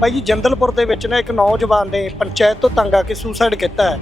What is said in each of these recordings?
ਭਾਈ ਜੀ ਜੰਦਲਪੁਰ ਦੇ ਵਿੱਚ ਨਾ ਇੱਕ ਨੌਜਵਾਨ ਨੇ ਪੰਚਾਇਤ ਤੋਂ ਤੰਗ ਆ ਕੇ ਸੁਸਾਈਡ ਕੀਤਾ ਹੈ।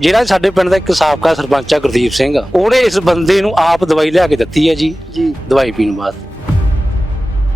ਜਿਹੜਾ ਸਾਡੇ ਪਿੰਡ ਦਾ ਇੱਕ ਸਾਬਕਾ ਸਰਪੰਚ ਆ ਗੁਰਦੀਪ ਸਿੰਘ ਉਹਨੇ ਇਸ ਬੰਦੇ ਨੂੰ ਆਪ ਦਵਾਈ ਲਿਆ ਕੇ ਦਿੱਤੀ ਹੈ ਜੀ। ਜੀ। ਦਵਾਈ ਪੀਣ ਵਾਸਤੇ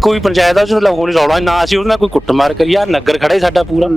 ਕੋਈ ਪੰਚਾਇਤ ਦਾ ਉਸ ਨੂੰ ਰੌਲਾ ਨਾ ਅਸੀਂ ਉਹਦੇ ਨਾਲ ਕੋਈ ਕੁੱਟਮਾਰ ਕਰੀ ਆ ਨਗਰ ਖੜਾ ਹੀ ਸਾਡਾ ਪੂਰਾ।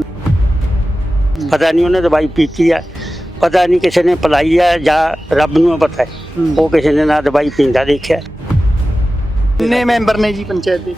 ਪਤਾ ਨਹੀਂ ਉਹਨੇ ਦਵਾਈ ਪੀਤੀ ਹੈ ਪਤਾ ਨਹੀਂ ਕਿਸੇ ਨੇ ਪਲਾਈ ਹੈ ਜਾਂ ਰੱਬ ਨੂੰ ਪਤਾ। ਹੈ। ਉਹ ਕਿਸੇ ਨੇ ਨਾ ਦਵਾਈ ਪੀਂਦਾ ਦੇਖਿਆ। ਕਿੰਨੇ ਮੈਂਬਰ ਨੇ ਜੀ ਪੰਚਾਇਤ ਦੇ?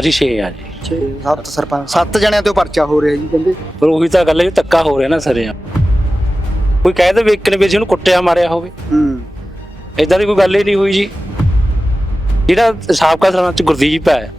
ਅਸੀਂ ਛੇ ਆ ਜੀ। 6 7 ਸਰਪੰਚ 7 ਜਣਿਆਂ ਤੋਂ ਪਰਚਾ ਹੋ ਰਿਹਾ ਜੀ ਕਹਿੰਦੇ। ਪਰ ਉਹੀ ਤਾਂ ਗੱਲ ਹੈ ਜੀ ਧੱਕਾ ਹੋ ਰਿਹਾ ਨਾ ਸਰਿਆ ਕੋਈ ਕਹਿ ਦੇ ਵੇਖਣ ਵੀ ਅਸੀਂ ਉਹਨੂੰ ਕੁੱਟਿਆ ਮਾਰਿਆ ਹੋਵੇ। ਹੂੰ। ਇਦਾਂ ਦੀ ਕੋਈ ਗੱਲ ਹੀ ਨਹੀਂ ਹੋਈ ਜੀ। ਜਿਹੜਾ ਸਾਬਕਾ ਸਰਪੰਚ ਗੁਰਦੀਪ ਹੈ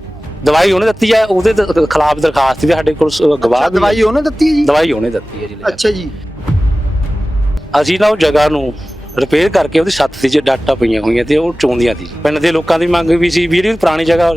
ਦਵਾਈ ਉਹਨੇ ਦਿੱਤੀ ਹੈ ਉਹਦੇ ਦ- ਖਿਲਾਫ ਦਰਖਾਸਤ ਵੀ ਸਾਡੇ ਕੋਲ ਗਵਾਹ। ਦਵਾਈ ਉਹਨੇ ਦਿੱਤੀ ਹੈ ਜੀ? ਦਵਾਈ ਉਹਨੇ ਦਿੱਤੀ ਹੈ ਜੀ। ਅੱਛਾ ਜੀ। ਅਸੀਂ ਨਾ ਉਹ ਜਗ੍ਹਾ ਨੂੰ ਰਿਪੇਅਰ ਕਰਕੇ ਉਹਦੀ ਛੱਤ ਤੇ ਜੇ ਡਾਟਾ ਪਈਆਂ ਹੋਈਆਂ ਤੇ ਉਹ ਚੋਂਦੀਆਂ ਸੀ। ਪਿੰਡ ਦੇ ਲੋਕਾਂ ਦੀ ਮੰਗ ਵੀ ਸੀ ਵੀ ਜਿਹੜੀ ਪੁਰਾਣੀ ਜਗ੍ਹਾ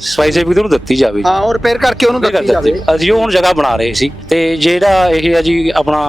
ਸਫ਼ਾਈ ਸੇਵਕ ਨੂੰ ਦਿੱਤੀ ਜਾਵੇ। ਹਾਂ ਉਹ ਰਿਪੇਅਰ ਕਰਕੇ ਉਹਨੂੰ ਦਿੱਤੀ ਜਾਵੇ। ਅਸੀਂ ਉਹ ਹੁਣ ਜਗ੍ਹਾ ਬਣਾ ਰਹੇ ਸੀ। ਤੇ ਜਿਹੜਾ ਇਹ ਹੈ ਜੀ ਆਪਣਾ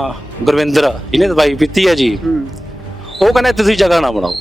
ਗੁਰਵਿੰਦਰ ਜਿਹਨੇ ਦਵਾਈ ਪੀਤੀ ਹੈ ਜੀ ਉਹ ਕਹਿੰਦਾ ਤੁਸੀਂ ਜਗ੍ਹਾ ਨਾ ਬਣਾਓ।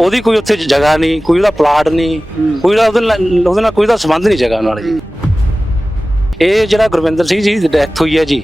ਉਹਦੀ ਕੋਈ ਉੱਥੇ ਜਗ੍ਹਾ ਨਹੀਂ ਕੋਈ ਉਹਦਾ ਪਲਾਟ ਨਹੀਂ ਕੋਈ ਉਹਦਾ ਉਹਦੇ ਨਾਲ ਕੋਈ ਦਾ ਸੰਬੰਧ ਨਹੀਂ ਜਗ੍ਹਾ ਨਾਲ ਜੀ। ਇਹ ਜਿਹੜਾ ਗੁਰਵਿੰਦਰ ਸਿੰਘ ਜੀ ਦੀ ਡੈਥ ਹੋਈ ਹੈ ਜੀ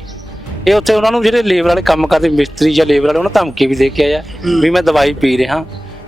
ਇਹ ਉੱਥੇ ਉਹਨਾਂ ਨੂੰ ਜਿਹੜੇ ਲੇਬਰ ਵਾਲੇ ਕੰਮ ਕਰਦੇ ਮਿਸਤਰੀ ਜਾਂ ਲੇਬਰ ਵਾਲੇ ਉਹਨਾਂ ਧਮਕੀ ਵੀ ਦੇ ਕੇ ਆਇਆ ਵੀ ਮੈਂ ਦਵਾਈ ਪੀ ਰਿਹਾ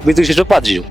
ਵੀ ਤੁਸੀਂ ਤੋਂ ਭੱਜ ਜਾਓ।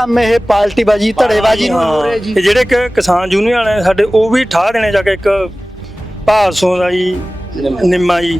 ਕੰਮ ਇਹ ਪਾਲਟੀ ਬਾਜੀ ਧੜੇਬਾਜੀ ਨੂੰ ਹੋ। ਰਿਹਾ ਜੀ। ਤੇ ਜਿਹੜੇ ਕਿ ਕਿਸਾਨ ਯੂਨੀਅਨ ਵਾਲੇ ਨੇ ਸਾਡੇ ਉਹ ਵੀ ਠਾਹ ਦੇਣੇ ਜਾ ਕੇ ਇੱਕ ਭਾਰਸੋਂ ਦਾ ਜੀ ਨਿੰਮਾ। ਜੀ।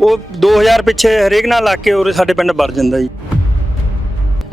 ਉਹ 2000 ਪਿੱਛੇ ਹਰੇਕ ਨਾਲ ਲਾ ਕੇ ਉਰੇ ਸਾਡੇ ਪਿੰਡ ਵੜ ਜਾਂਦਾ ਜੀ।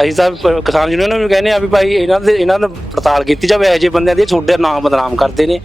ਅਸੀਂ ਤਾਂ ਕਿਸਾਨ ਯੂਨੀਅਨ ਨੂੰ ਵੀ ਕਹਿੰਦੇ ਆ ਵੀ ਭਾਈ ਇਹਨਾਂ ਦੇ ਇਹਨਾਂ ਦਾ ਪੜਤਾਲ ਕੀਤੀ ਜਾਵੇ ਇਹੋ ਜਿਹੇ ਬੰਦਿਆਂ ਦੀ ਛੋਟੇ ਨਾਮ ਬਦਨਾਮ ਕਰਦੇ ਨੇ।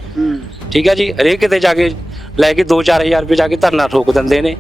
ਠੀਕ ਹੈ ਜੀ ਹਰੇਕ ਕਿਤੇ ਜਾ ਕੇ ਲੈ ਕੇ 2-4000 ਰੁਪਏ ਜਾ ਕੇ ਧਰਨਾ ਠੋਕ ਦਿੰਦੇ ਨੇ।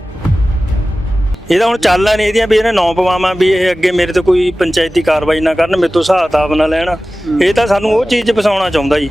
ਇਹਦਾ ਹੁਣ ਚੱਲਦਾ ਨਹੀਂ ਇਹਦੀਆਂ ਵੀ ਇਹਨੇ ਨੌ ਪਵਾਵਾਂ ਵੀ ਇਹ ਅੱਗੇ ਮੇਰੇ ਤੇ ਕੋਈ ਪੰਚਾਇਤੀ ਕਾਰਵਾਈ ਨਾ ਕਰਨ ਮੇਰੇ ਤੋਂ ਹਿਸਾਬ ਕਿਤਾਬ ਨਾ ਲੈਣ। ਇਹ ਤਾਂ ਸਾਨੂੰ ਉਹ ਚੀਜ਼ ਫਸਾਉਣਾ ਚਾਹੁੰਦਾ ਜੀ।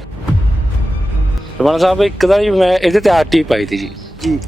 ਰਮਨ ਸਾਹਿਬ ਇੱਕ ਦਾ ਜੀ ਮੈਂ ਇਹਦੇ ਤੇ ਆਰਟੀ ਪਾਈ ਤੀ ਜੀ। ਜੀ।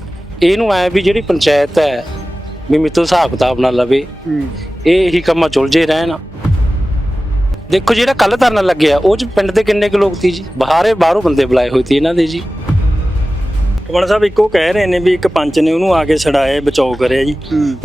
ਇਹਨੂੰ ਐ ਵੀ ਜਿਹੜੀ ਪੰਚਾਇਤ ਹੈ ਵੀ ਮੇਰੇ ਤੋਂ ਹਿਸਾਬ ਕਿਤਾਬ ਨਾ ਲਵੇ। ਇਹ ਇਹੀ ਕੰਮਾਂ ਚੁਲਝੇ ਰਹਿਣ। ਦੇਖੋ ਜਿਹੜਾ ਕੱਲ ਧਰਨਾ ਲੱਗਿਆ ਉਹ ਚ ਪਿੰਡ ਦੇ ਕਿੰਨੇ ਕੁ ਲੋਕ ਸੀ ਜੀ? ਬਾਹਰੇ ਬਾਹਰੋਂ ਬੰਦੇ ਬੁਲਾਏ ਹੋਏ ਸੀ ਇਹਨਾਂ ਦੇ ਜੀ। ਕਮਲ ਸਾਹਿਬ ਇੱਕੋ ਕਹਿ ਰਹੇ ਨੇ ਵੀ ਇੱਕ ਪੰਚ ਨੇ ਉਹਨੂੰ ਆ ਕੇ ਛਡਾਏ ਬਚਾਓ ਕਰਿਆ ਜੀ।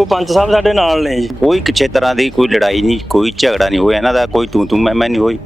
ਉਹ ਪੰਚ ਸਾਹਿਬ ਸਾਡੇ ਨਾਲ ਨੇ ਜੀ। ਕੋਈ ਕਿਸੇ ਤਰ੍ਹਾਂ ਦੀ ਕੋਈ ਲੜਾਈ ਨਹੀਂ ਕੋਈ ਝਗੜਾ ਨਹੀਂ ਹੋਇਆ ਇਹਨਾਂ ਦਾ ਕੋਈ ਤੂੰ ਤੂੰ ਮੈਂ ਮੈਂ ਨਹੀਂ ਹੋਈ।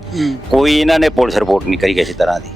ਕੋਈ ਇਹਨਾਂ ਨੇ ਪੁਲਿਸ ਰਿਪੋਰਟ ਨਹੀਂ ਕਰੀ ਕਿਸੇ ਤਰ੍ਹਾਂ ਦੀ।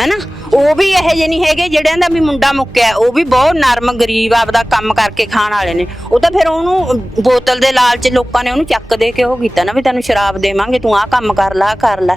ਹੈਨਾ? ਉਹ ਵੀ ਇਹੋ ਜਿਹੇ ਨਹੀਂ ਹੈਗੇ ਜਿਹੜਿਆਂ ਦਾ ਵੀ ਮੁੰਡਾ ਮੁੱਕਿਆ ਉਹ ਵੀ ਬਹੁਤ ਨਰਮ ਗਰੀਬ ਆਪਦਾ ਕੰਮ ਕਰਕੇ ਖਾਣ ਵਾਲੇ ਨੇ। ਉਹ ਤਾਂ ਫਿਰ ਉਹਨੂੰ ਬੋਤਲ ਦੇ ਲਾਲਚ ਲੋਕਾਂ ਨੇ ਉਹਨੂੰ ਚੱਕ ਦੇ ਕੇ ਉਹ ਕੀਤਾ ਨਾ ਵੀ ਤੈਨੂੰ ਸ਼ਰਾਬ ਦੇਵਾਂਗੇ ਤੂੰ ਆਹ ਕੰਮ ਕਰ ਲੈ ਆਹ ਕਰ ਲੈ।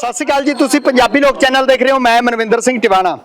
ਸਤਿ ਸ਼੍ਰੀ ਅਕਾਲ ਜੀ, ਤੁਸੀਂ ਪੰਜਾਬੀ ਲੋਕ ਚੈਨਲ ਦੇਖ ਰਹੇ ਹੋ, ਮੈਂ ਮਨਵਿੰਦਰ ਸਿੰਘ ਟਿਵਾਣਾ।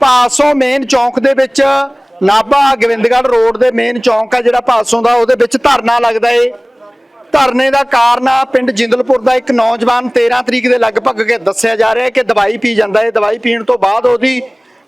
ਪਾਸੋਂ ਮੇਨ ਚੌਂਕ ਦੇ ਵਿੱਚ ਨਾਭਾ ਗੋਬਿੰਦਗੜ੍ਹ ਰੋਡ ਦੇ ਮੇਨ ਚੌਂਕ ਆ, ਜਿਹੜਾ ਪਾਸੋਂ ਦਾ, ਉਹਦੇ ਵਿੱਚ ਧਰਨਾ ਲੱਗਦਾ ਏ। ਧਰਨੇ ਦਾ ਕਾਰਨ ਆ, ਪਿੰਡ ਜਿੰਦਲਪੁਰ ਦਾ ਇੱਕ ਨੌਜਵਾਨ 13 ਤਰੀਕ ਦੇ ਲਗਭਗ ਕੇ ਦੱਸਿਆ ਜਾ ਰਿਹਾ ਕਿ ਦਵਾਈ ਪੀ ਜਾਂਦਾ ਏ। ਦਵਾਈ ਪੀਣ ਤੋਂ ਬਾਅਦ ਉਹਦੀ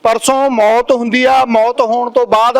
ਪਰਸੋਂ ਮੌਤ ਹੁੰਦੀ ਆ, ਮੌਤ ਹੋਣ ਤੋਂ ਬਾਅਦ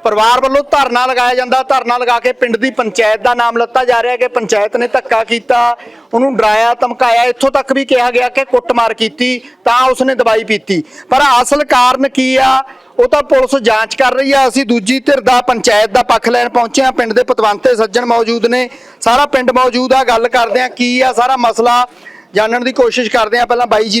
ਪਰਿਵਾਰ ਵੱਲੋਂ ਧਰਨਾ ਲਗਾਇਆ ਜਾਂਦਾ। ਧਰਨਾ ਲਗਾ ਕੇ ਪਿੰਡ ਦੀ ਪੰਚਾਇਤ ਦਾ ਨਾਮ ਲੱਤਾ ਜਾ ਰਿਹਾ ਕਿ ਪੰਚਾਇਤ ਨੇ ਧੱਕਾ ਕੀਤਾ, ਉਹਨੂੰ ਡਰਾਇਆ, ਧਮਕਾਇਆ। ਇੱਥੋਂ ਤੱਕ ਵੀ ਕਿਹਾ ਗਿਆ ਕਿ ਕੁੱਟਮਾਰ ਕੀਤੀ, ਤਾਂ ਉਸਨੇ ਦਵਾਈ ਪੀਤੀ। ਪਰ ਅਸਲ ਕਾਰਨ ਕੀ ਆ? ਉਹ ਤਾਂ ਪੁਲਿਸ ਜਾਂਚ ਕਰ ਰਹੀ ਆ। ਅਸੀਂ ਦੂਜੀ ਧਿਰ ਦਾ ਪੰਚਾਇਤ ਦਾ ਪੱਖ ਲੈਣ ਪਹੁੰਚੇ ਆ ਪਿੰਡ ਦੇ ਪਤਵੰਤੇ ਸੱਜਣ ਮੌਜੂਦ ਨੇ। ਸਾਰਾ ਪਿੰਡ ਮੌਜੂਦ ਆ। ਗੱਲ ਕਰਦੇ ਆ ਕੀ ਆ ਸਾਰਾ ਮਸਲਾ। ਜਾਣਨ ਦੀ ਕੋਸ਼ਿਸ਼ ਕਰਦੇ ਆ ਪਹਿਲਾਂ ਬਾਈ ਜੀ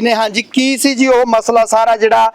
ਨੇ। ਹਾਂਜੀ, ਕੀ ਸੀ ਜੀ ਉਹ ਮਸਲਾ ਸਾਰਾ ਜਿਹੜਾ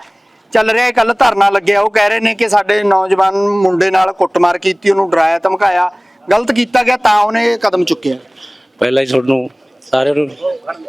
ਚੱਲ ਰਿਹਾ ਕੱਲ ਧਰਨਾ ਲੱਗਿਆ। ਉਹ ਕਹਿ ਰਹੇ ਨੇ ਕਿ ਸਾਡੇ ਨੌਜਵਾਨ ਮੁੰਡੇ ਨਾਲ ਕੁੱਟਮਾਰ ਕੀਤੀ ਉਹਨੂੰ ਡਰਾਇਆ ਧਮਕਾਇਆ ਗਲਤ ਕੀਤਾ ਗਿਆ ਤਾਂ ਉਹਨੇ ਇਹ ਕਦਮ ਚੁੱਕਿਆ। ਪਹਿਲਾਂ ਹੀ ਤੁਹਾਨੂੰ ਸਾਰਿਆਂ ਨੂੰ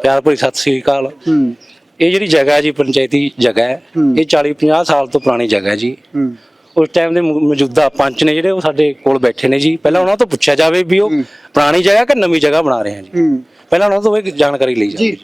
ਪਿਆਰ ਭਰੀ ਸਤਿ ਸ੍ਰੀ ਅਕਾਲ। ਹੂੰ। ਇਹ ਜਿਹੜੀ ਜਗ੍ਹਾ ਹੈ ਜੀ ਪੰਚਾਇਤੀ ਜਗ੍ਹਾ ਹੈ ਇਹ 40 50 ਸਾਲ ਤੋਂ ਪੁਰਾਣੀ ਜਗ੍ਹਾ ਹੈ ਜੀ। ਹੂੰ। ਉਸ ਟਾਈਮ ਦੇ ਮੌਜੂਦਾ ਪੰਚ ਨੇ ਜਿਹੜੇ ਉਹ ਸਾਡੇ ਕੋਲ ਬੈਠੇ ਨੇ ਜੀ। ਪਹਿਲਾਂ ਉਹਨਾਂ ਤੋਂ ਪੁੱਛਿਆ ਜਾਵੇ ਵੀ ਉਹ ਪੁਰਾਣੀ ਜਗ੍ਹਾ ਕਿ ਨਵੀਂ ਜਗ੍ਹਾ ਬਣਾ ਰਹੇ ਆ ਜੀ। ਹੂੰ। ਪਹਿਲਾਂ ਉਹਨਾਂ ਤੋਂ ਇਹ ਜਾਣਕਾਰੀ ਲਈ ਜਾਵੇ ਜੀ।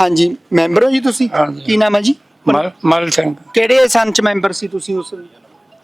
ਹਾਂਜੀ। ਮੈਂਬਰ ਹੋ ਜੀ ਤੁਸੀਂ? ਕੀ ਨਾਮ ਹੈ ਜੀ? ਮਲ ਮਲ ਸਿੰਘ। ਕਿਹੜੇ ਸੰਨ ਚ ਮੈਂਬਰ ਸੀ ਤੁਸੀਂ ਉਸ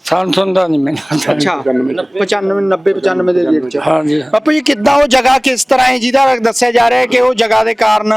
ਸਾਂਸਨ ਦਾ ਨਹੀਂ ਮੈਨੂੰ ਅੱਛਾ। 95 90 95 ਦੇ ਗੇਟ ਚ ਹਾਂਜੀ। ਬਾਪੂ ਜੀ ਕਿੱਦਾਂ ਉਹ ਜਗ੍ਹਾ ਕਿਸ ਤਰ੍ਹਾਂ ਹੈ ਜਿਹਦਾ ਦੱਸਿਆ ਜਾ ਰਿਹਾ ਹੈ ਕਿ ਉਹ ਜਗ੍ਹਾ ਦੇ ਕਾਰਨ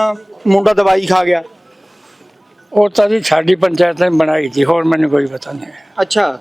ਮੁੰਡਾ ਦਵਾਈ ਖਾ ਗਿਆ? ਉਹ ਤਾਂ ਜੀ ਸਾਡੀ ਪੰਚਾਇਤ ਨੇ ਬਣਾਈ ਸੀ ਹੋਰ ਮੈਨੂੰ ਕੋਈ ਪਤਾ ਨਹੀਂ। ਅੱਛਾ।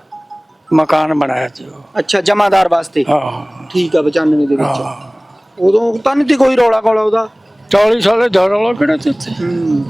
ਮਕਾਨ ਬਣਾਇਆ ਸੀ ਉਹ। ਅੱਛਾ ਜਮਾਦਾਰ ਵਾਸਤੇ? ਹਾਂ। ਠੀਕ ਆ 95 ਦੇ ਵਿੱਚ। ਹਾਂ। ਉਦੋਂ ਤਾਂ ਨਹੀਂ ਸੀ ਕੋਈ ਰੌਲਾ ਕੋਲਾ ਉਹਦਾ? 40 ਸਾਲੇ ਦੌੜ ਵਾਲਾ ਕਿਹੜਾ ਉੱਥੇ? ਹੂੰ।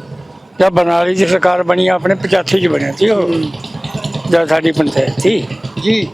ਜਦ ਬਨਾਲੀ ਦੀ ਸਰਕਾਰ ਬਣੀ ਆਪਣੇ 85 ਚ ਬਣਿਆ ਸੀ ਉਹ ਜਦ ਸਾਡੀ ਪੰਚਾਇਤ ਸੀ। ਜੀ।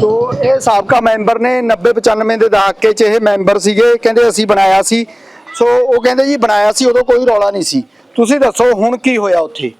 ਤੋ ਇਹ ਸਾਬਕਾ ਮੈਂਬਰ ਨੇ 90 95 ਦੇ ਦਹਾਕੇ 'ਚ ਇਹ ਮੈਂਬਰ ਸੀਗੇ ਕਹਿੰਦੇ ਅਸੀਂ ਬਣਾਇਆ ਸੀ। ਸੋ ਉਹ ਕਹਿੰਦੇ ਜੀ ਬਣਾਇਆ ਸੀ ਉਦੋਂ ਕੋਈ ਰੌਲਾ ਨਹੀਂ ਸੀ। ਤੁਸੀਂ ਦੱਸੋ ਹੁਣ ਕੀ ਹੋਇਆ ਉੱਥੇ?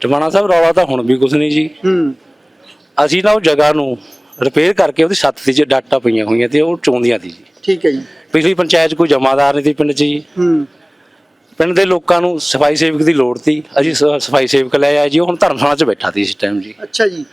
ਟਮਾਣਾ ਸਾਹਿਬ ਰੌਲਾ ਤਾਂ ਹੁਣ ਵੀ ਕੁਝ ਨਹੀਂ ਜੀ। ਹੂੰ। ਅਸੀਂ ਨਾ ਉਹ ਜਗ੍ਹਾ ਨੂੰ ਰਿਪੇਅਰ ਕਰਕੇ ਉਹਦੀ ਛੱਤ ਤੇ ਜੇ ਡਾਟਾ ਪਈਆਂ ਹੋਈਆਂ ਤੇ ਉਹ ਚੋਂਦੀਆਂ ਸੀ ਜੀ। ਠੀਕ ਹੈ ਜੀ। ਪਿਛਲੀ ਪੰਚਾਇਤ 'ਚ ਕੋਈ ਜਮਾਦਾਰ ਨਹੀਂ ਸੀ ਪਿੰਡ 'ਚ ਜੀ। ਹੂੰ। ਪਿੰਡ ਦੇ ਲੋਕਾਂ ਨੂੰ ਸਫ਼ਾਈ ਸੇਵਕ ਦੀ ਲੋੜ ਸੀ। ਅਸੀਂ ਸ- ਸਫ਼ਾਈ ਸੇਵਕ ਲੈ ਆਏ ਜੀ ਉਹ ਹੁਣ ਧਰਮਸ਼ਾਲਾ 'ਚ ਬੈਠਾ ਸੀ ਇਸ ਟਾਈਮ ਜੀ। ਅੱਛਾ ਜੀ।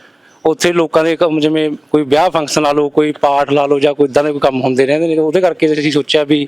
ਉੱਥੇ ਲੋਕਾਂ ਦੇ ਕੰਮ ਜਿਵੇਂ ਕੋਈ ਵਿਆਹ ਫੰਕਸ਼ਨ ਲਾ ਲਓ ਕੋਈ ਪਾਠ ਲਾ ਲਓ ਜਾਂ ਕੋਈ ਇਦਾਂ ਦੇ ਕੋਈ ਕੰਮ ਹੁੰਦੇ ਰਹਿੰਦੇ ਨੇ ਉਹਦੇ ਕਰਕੇ ਅਸੀਂ ਸੋਚਿਆ ਵੀ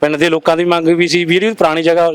ਪਿੰਡ ਦੇ ਲੋਕਾਂ ਦੀ ਮੰਗ ਵੀ ਸੀ ਵੀ ਜਿਹੜੀ ਪੁਰਾਣੀ ਜਗ੍ਹਾ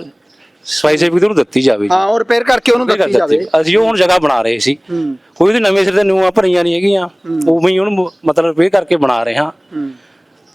ਸਫ਼ਾਈ ਸੇਵਕ ਦੀ ਉਹਨੂੰ ਦਿੱਤੀ ਜਾਵੇ ਜੀ। ਹਾਂ ਉਹ ਰਿਪੇਅਰ ਕਰਕੇ ਉਹਨੂੰ ਦਿੱਤੀ ਜਾਵੇ। ਅਸੀਂ ਉਹ ਹੁਣ ਜਗ੍ਹਾ ਬਣਾ ਰਹੇ ਸੀ। ਹੂੰ। ਕੋਈ ਉਹਦੇ ਨਵੇਂ ਸਿਰ ਤੇ ਨਿਊਆਂ ਭਰੀਆਂ ਨਹੀਂ ਹੈਗੀਆਂ। ਉਵੇਂ ਹੀ ਉਹਨੂੰ ਮ- ਮਤਲਬ ਰਿਪੇਅਰ ਕਰਕੇ ਬਣਾ ਰਹੇ ਹਾਂ। ਹੂੰ।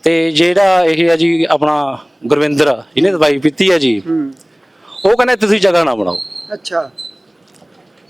ਤੇ ਜਿਹੜਾ ਇਹ ਹੈ ਜੀ ਆਪਣਾ ਗੁਰਵਿੰਦਰ ਇਹਨੇ ਦਵਾਈ ਪੀਤੀ ਹੈ ਜੀ। ਹੂੰ। ਉਹ ਕਹਿੰਦਾ ਤੁਸੀਂ ਜਗ੍ਹਾ ਨਾ ਬਣਾਓ। ਅੱਛਾ।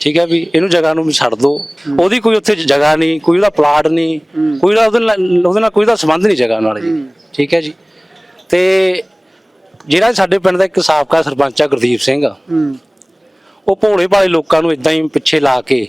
ਠੀਕ ਹੈ ਵੀ ਇਹਨੂੰ ਜਗ੍ਹਾ ਨੂੰ ਛੱਡ ਦਿਓ ਉਹਦੀ ਕੋਈ ਉੱਥੇ ਜਗ੍ਹਾ ਨਹੀਂ ਕੋਈ ਉਹਦਾ ਪਲਾਟ ਨਹੀਂ ਕੋਈ ਉਹਦਾ ਉਹਦੇ ਨਾਲ ਉਹਦੇ ਨਾਲ ਕੋਈ ਦਾ ਸੰਬੰਧ ਨਹੀਂ ਜਗ੍ਹਾ ਨਾਲ ਜੀ। ਠੀਕ ਹੈ ਜੀ। ਤੇ ਜਿਹੜਾ ਸਾਡੇ ਪਿੰਡ ਦਾ ਇੱਕ ਸਾਬਕਾ ਸਰਪੰਚ ਆ ਗੁਰਦੀਪ ਸਿੰਘ ਹੂੰ। ਉਹ ਭੋਲੇ ਭਾਲੇ ਲੋਕਾਂ ਨੂੰ ਇਦਾਂ ਹੀ ਪਿੱਛੇ ਲਾ ਕੇ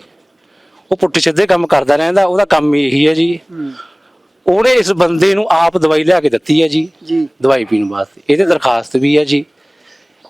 ਉਹ ਪੁੱਠੇ ਸਿੱਧੇ ਕੰਮ ਕਰਦਾ ਰਹਿੰਦਾ ਉਹਦਾ ਕੰਮ ਹੀ ਇਹੀ ਹੈ ਜੀ। ਹੂੰ। ਉਹਨੇ ਇਸ ਬੰਦੇ ਨੂੰ ਆਪ ਦਵਾਈ ਲਿਆ ਕੇ ਦਿੱਤੀ ਹੈ ਜੀ। ਜੀ। ਦਵਾਈ ਪੀਣ ਵਾਸਤੇ। ਇਹਦੇ ਦਰਖਾਸਤ ਵੀ ਹੈ ਜੀ।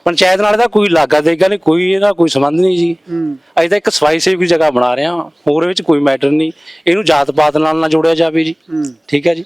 ਪੰਚਾਇਤ ਨਾਲ ਇਹਦਾ ਕੋਈ ਲਾਗਾ ਦੇਗਾ ਨਹੀਂ ਕੋਈ ਇਹਦਾ ਕੋਈ ਸੰਬੰਧ ਨਹੀਂ ਜੀ। ਹੂੰ। ਅਸੀਂ ਤਾਂ ਇੱਕ ਸਫ਼ਾਈ ਸੇਵਕ ਦੀ ਜਗ੍ਹਾ ਬਣਾ ਰਹੇ ਹਾਂ। ਹੋਰ ਵਿੱਚ ਕੋਈ ਮੈਟਰ ਨਹੀਂ। ਇਹਨੂੰ ਜਾਤ ਪਾਤ ਨਾਲ ਨਾ ਜੋੜਿਆ ਜਾਵੇ ਜੀ। ਹੂੰ। ਠੀਕ ਹੈ ਜੀ।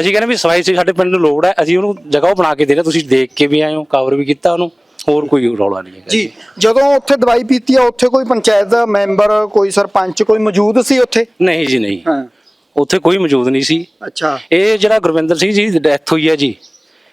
ਅਸੀਂ ਕਹਿੰਦੇ ਵੀ ਸਫ਼ਾਈ ਸੇਵਕ ਸਾਡੇ ਪਿੰਡ ਨੂੰ ਲੋੜ ਹੈ। ਅਸੀਂ ਉਹਨੂੰ ਜਗ੍ਹਾ ਉਹ ਬਣਾ ਕੇ ਦੇ ਰਹੇ ਤੁਸੀਂ ਦੇਖ ਕੇ ਵੀ ਆਏ ਹੋ ਕਵਰ ਵੀ ਕੀਤਾ ਉਹਨੂੰ। ਹੋਰ ਕੋਈ ਰੌਲਾ ਨਹੀਂ ਹੈਗਾ ਜੀ। ਜਦੋਂ ਉੱਥੇ ਦਵਾਈ ਪੀਤੀ ਆ ਉੱਥੇ ਕੋਈ ਪੰਚਾਇਤ ਦਾ ਮੈਂਬਰ ਕੋਈ ਸਰਪੰਚ ਕੋਈ ਮੌਜੂਦ ਸੀ ਉੱਥੇ? ਨਹੀਂ ਜੀ ਨਹੀਂ। ਹਾਂ। ਉੱਥੇ ਕੋਈ ਮੌਜੂਦ ਨਹੀਂ ਸੀ। ਅੱਛਾ। ਇਹ ਜਿਹੜਾ ਗੁਰਵਿੰਦਰ ਸਿੰਘ ਜੀ ਦੀ ਡੈਥ ਹੋਈ ਹੈ ਜੀ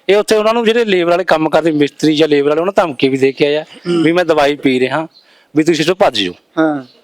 ਇਹ ਉੱਥੇ ਉਹਨਾਂ ਨੂੰ ਜਿਹੜੇ ਲੇਬਰ ਵਾਲੇ ਕੰਮ ਕਰਦੇ ਮਿਸਤਰੀ ਜਾਂ ਲੇਬਰ ਵਾਲੇ ਉਹਨਾਂ ਧਮਕੀ ਵੀ ਦੇ ਕੇ ਆਇਆ ਵੀ ਮੈਂ ਦਵਾਈ ਪੀ ਰਿਹਾ ਵੀ ਤੁਸੀਂ ਇੱਥੋਂ ਭੱਜ ਜਾਓ। ਹਾਂ।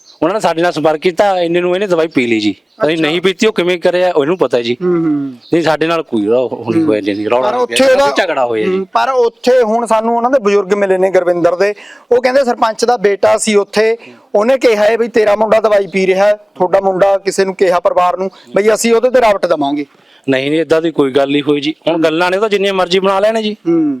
ਉਹਨਾਂ ਨੇ ਸਾਡੇ ਨਾਲ ਸੰਪਰਕ ਕੀਤਾ ਇੰਨੇ ਨੂੰ ਇਹਨੇ ਦਵਾਈ ਪੀ ਲਈ ਜੀ। ਅਸੀਂ ਨਹੀਂ ਪੀਤੀ ਉਹ ਕਿਵੇਂ ਕਰਿਆ ਉਹਨੂੰ ਪਤਾ ਜੀ। ਨਹੀਂ ਸਾਡੇ ਨਾਲ ਕੋਈ ਉਹ ਨਹੀਂ ਹੋਇਆ ਜੀ ਰੌਲਾ ਪਰ ਨਹੀਂ ਉੱਥੇ ਕੋਈ ਝਗੜਾ ਹੋਇਆ ਜੀ। ਪਰ ਉੱਥੇ ਹੁਣ ਸਾਨੂੰ ਉਹਨਾਂ ਦੇ ਬਜ਼ੁਰਗ ਮਿਲੇ ਨੇ ਗੁਰਵਿੰਦਰ ਦੇ। ਉਹ ਕਹਿੰਦੇ ਸਰਪੰਚ ਦਾ ਬੇਟਾ ਸੀ ਉੱਥੇ। ਉਹਨੇ ਕਿਹਾ ਹੈ ਵੀ ਤੇਰਾ ਮੁੰਡਾ ਦਵਾਈ ਪੀ ਰਿਹਾ ਤੁਹਾਡਾ ਮੁੰਡਾ ਕਿਸੇ ਨੂੰ ਕਿਹਾ ਪਰਿਵਾਰ ਨੂੰ ਬਈ ਅਸੀਂ ਉਹਦੇ ਤੇ ਰਾਵਟ ਦਵਾਂਗੇ। ਨਹੀਂ ਨਹੀਂ ਇਦਾਂ ਦੀ ਕੋਈ ਗੱਲ ਨਹੀਂ ਹੋਈ ਜੀ। ਹੁਣ ਗੱਲਾਂ ਨੇ ਉਹ ਤਾਂ ਜਿੰਨੀਆਂ ਮਰਜ਼ੀ ਬਣਾ ਲੈਣ ਜੀ। ਹੂੰ।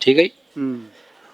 ਠੀਕ ਹੈ ਜੀ। ਹੂੰ।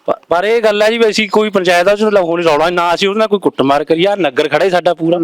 ਪ- ਪਰ ਇਹ ਗੱਲ ਹੈ ਜੀ ਵੀ ਅਸੀਂ ਕੋਈ ਪੰਚਾਇਤ ਦਾ ਚਲੋ ਹੋਣੀ ਰੌਲਾ ਨਾ ਅਸੀਂ ਉਹਦੇ ਨਾਲ ਕੋਈ ਕੁੱਟਮਾਰ ਕਰੀ ਆ ਨਗਰ ਖੜਾ ਹੀ ਸਾਡਾ ਪੂਰਾ।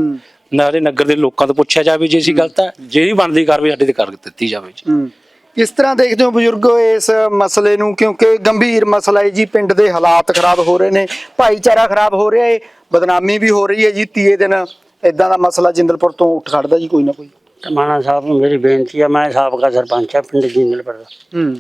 ਨਾਲੇ ਨਗਰ ਦੇ ਲੋਕਾਂ ਤੋਂ ਪੁੱਛਿਆ ਜਾਵੇ ਜੇ ਅਸੀਂ ਗਲਤ ਹੈ ਜਿਹੜੀ ਬਣਦੀ ਕਾਰਵਾਈ ਸਾਡੇ ਤੇ ਕਰ ਦਿੱਤੀ ਜਾਵੇ ਜੀ। ਹੂੰ। ਕਿਸ ਤਰ੍ਹਾਂ ਦੇਖਦੇ ਹੋ ਬਜ਼ੁਰਗੋ ਇਸ ਮਸਲੇ ਨੂੰ? ਕਿਉਂਕਿ ਗੰਭੀਰ ਮਸਲਾ ਹੈ ਜੀ ਪਿੰਡ ਦੇ ਹਾਲਾਤ ਖਰਾਬ ਹੋ ਰਹੇ ਨੇ ਭਾਈਚਾਰਾ ਖਰਾਬ ਹੋ ਰਿਹਾ ਹੈ ਬਦਨਾਮੀ ਵੀ ਹੋ ਰਹੀ ਹੈ ਜੀ ਤੀਏ ਦਿਨ ਇਦਾਂ ਦਾ ਮਸਲਾ ਜਿੰਦਲਪੁਰ ਤੋਂ ਉੱਠ ਖੜਦਾ ਜੀ ਕੋਈ ਨਾ ਕੋਈ। ਟਮਾਣਾ ਸਾਹਿਬ ਮੇਰੀ ਬੇਨਤੀ ਹੈ ਮੈਂ ਸਾਬਕਾ ਸਰਪੰਚ ਆ ਪਿੰਡ ਜਿੰਦਲਪੁਰ ਦਾ। ਹੂੰ।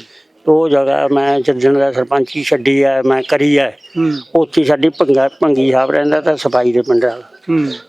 ਉਹ ਜਗ੍ਹਾ ਮੈਂ ਜਿੱਦਣ ਦਾ ਸਰਪੰਚੀ ਛੱਡੀ ਹੈ ਮੈਂ ਕਰੀ ਹੂੰ। ਉੱਥੇ ਸਾਡੀ ਭੰਗਾ ਭੰਗੀ ਸਾਹਿਬ ਰਹਿੰਦਾ ਤਾਂ ਸਫ਼ਾਈ ਦੇ ਪਿੰਡ ਵਾਲਾ।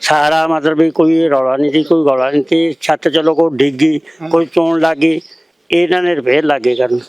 ਸਾਰਾ ਮਤਲਬ ਵੀ ਕੋਈ ਰੌਲਾ ਨਹੀਂ ਸੀ ਕੋਈ ਗੌਲਾ ਨਹੀਂ ਸੀ। ਛੱਤ ਚਲੋ ਕੋਈ ਡਿੱਗੀ ਕੋਈ ਚੋਣ ਲੱਗੀ ਇਹਨਾਂ ਨੇ ਰਿਪੇਅਰ ਲਾਗੇ ਕਰਨ।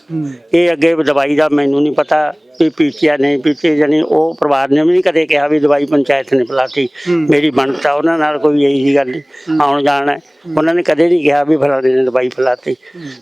ਇਹ ਅੱਗੇ ਦਵਾਈ ਦਾ ਮੈਨੂੰ ਨਹੀਂ ਪਤਾ ਵੀ ਪੀਤੀ ਆ ਨਹੀਂ ਪੀਤੀ ਜਾਨੀ ਉਹ ਪਰਿਵਾਰ ਨੇ ਵੀ ਨਹੀਂ ਕਦੇ ਕਿਹਾ ਵੀ ਦਵਾਈ ਪੰਚਾਇਤ ਨੇ ਪਿਲਾਤੀ। ਮੇਰੀ ਬਣਤਾ ਉਹਨਾਂ ਨਾਲ ਕੋਈ ਇਹੀ ਗੱਲ ਨਹੀਂ। ਆਉਣ ਜਾਣ ਉਹਨਾਂ ਨੇ ਕਦੇ ਨਹੀਂ ਕਿਹਾ ਵੀ ਫਲਾਣੇ ਨੇ ਦਵਾਈ ਪਿਲਾਤੀ।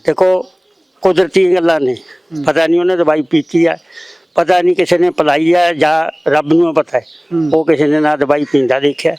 ਦੇਖੋ ਕੁਦਰਤੀ ਗੱਲਾਂ ਨੇ ਪਤਾ ਨਹੀਂ ਉਹਨੇ ਦਵਾਈ ਪੀਤੀ ਆ ਪਤਾ ਨਹੀਂ ਕਿਸੇ ਨੇ ਪਿਲਾਈ ਆ ਜਾਂ ਰੱਬ ਨੂੰ ਪਤਾ ਹੈ ਉਹ ਕਿਸੇ ਨੇ ਨਾ ਦਵਾਈ ਪੀਂਦਾ ਦੇਖਿਆ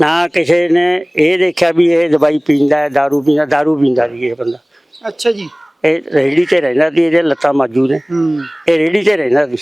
ਨਾ ਕਿਸੇ ਨੇ ਇਹ ਦੇਖਿਆ ਵੀ ਇਹ ਦਵਾਈ ਪੀਂਦਾ ਹੈ दारू ਪੀਂਦਾ दारू ਪੀਂਦਾ ਸੀ ਇਹ ਬੰਦਾ ਅੱਛਾ ਜੀ ਇਹ ਰੇੜੀ ਤੇ ਰਹਿੰਦਾ ਸੀ ਇਹਦੇ ਲੱਤਾਂ ਮੌਜੂਦ ਨੇ। ਹੂੰ। ਇਹ ਰੇੜੀ ਤੇ ਰਹਿੰਦਾ ਸੀ।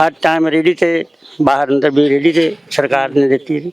ਹਰ ਟਾਈਮ ਰੇੜੀ ਤੇ ਬਾਹਰ ਅੰਦਰ ਵੀ ਰੇੜੀ ਤੇ ਸਰਕਾਰ ਨੇ ਦਿੱਤੀ ਸੀ।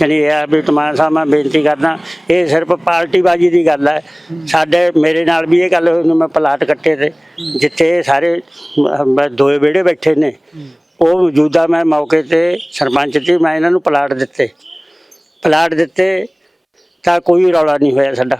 ਯਾਨੀ ਇਹ ਆ ਵੀ ਤਮਾਨ ਸਾਹਿਬ ਮੈਂ ਬੇਨਤੀ ਕਰਦਾ ਇਹ ਸਿਰਫ ਪਾਰਟੀ ਬਾਜੀ ਦੀ ਗੱਲ ਹੈ। ਸਾਡੇ ਮੇਰੇ ਨਾਲ ਵੀ ਇਹ ਗੱਲ ਹੋਈ ਨੂੰ ਮੈਂ ਪਲਾਟ ਕੱਟੇ ਤੇ ਜਿੱਥੇ ਸਾਰੇ ਦੋਏ ਵਿਹੜੇ ਬੈਠੇ ਨੇ ਉਹ ਮੌਜੂਦਾ ਮੈਂ ਮੌਕੇ ਤੇ ਸਰਪੰਚ ਸੀ ਮੈਂ ਇਹਨਾਂ ਨੂੰ ਪਲਾਟ ਦਿੱਤੇ। ਪਲਾਟ ਦਿੱਤੇ ਤਾਂ ਕੋਈ ਰੌਲਾ ਨਹੀਂ ਹੋਇਆ ਸਾਡਾ।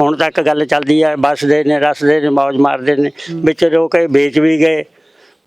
ਹੁਣ ਤੱਕ ਗੱਲ ਚੱਲਦੀ ਹੈ ਬੱਸਦੇ ਨੇ ਰਸਦੇ ਨੇ ਮौज ਮਾਰਦੇ ਨੇ। ਵਿੱਚ ਰੋਕ ਕੇ ਵੇਚ ਵੀ ਗਏ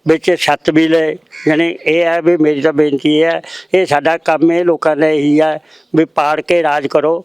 ਵਿੱਚ ਛੱਤ ਵੀ ਲਏ। ਯਾਨੀ ਇਹ ਹੈ ਵੀ ਮੇਰੀ ਤਾਂ ਬੇਨਤੀ ਹੈ ਇਹ ਸਾਡਾ ਕੰਮ ਇਹ ਲੋਕਾਂ ਦਾ ਇਹੀ ਹੈ ਵੀ ਪਾੜ ਕੇ ਰਾਜ ਕਰੋ।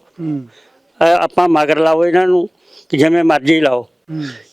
ਆਪਾਂ ਮਗਰ ਲਾਓ ਇਹਨਾਂ ਨੂੰ ਕਿ ਜਿਵੇਂ ਮਰਜ਼ੀ ਲਾਓ।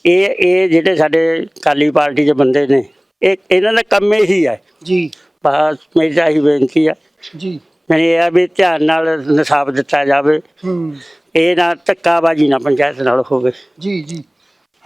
ਇਹ ਇਹ ਜਿਹੜੇ ਸਾਡੇ ਕਾਲੀ ਪਾਰਟੀ ਦੇ ਬੰਦੇ ਨੇ ਇਹ ਇਹਨਾਂ ਦਾ ਕੰਮ ਇਹੀ ਹੈ। ਜੀ। ਬਸ ਮੇਰੀ ਤਾਂ ਇਹੀ ਬੇਨਤੀ ਹੈ ਜੀ। ਯਾਨੀ ਇਹ ਹੈ ਵੀ ਧਿਆਨ ਨਾਲ ਨਿਸਾਬ ਦਿੱਤਾ ਜਾਵੇ। ਹੂੰ। ਇਹ ਨਾ ਧੱਕਾਬਾਜੀ ਨਾ ਪੰਚਾਇਤ ਨਾਲ ਹੋਵੇ। ਜੀ ਜੀ।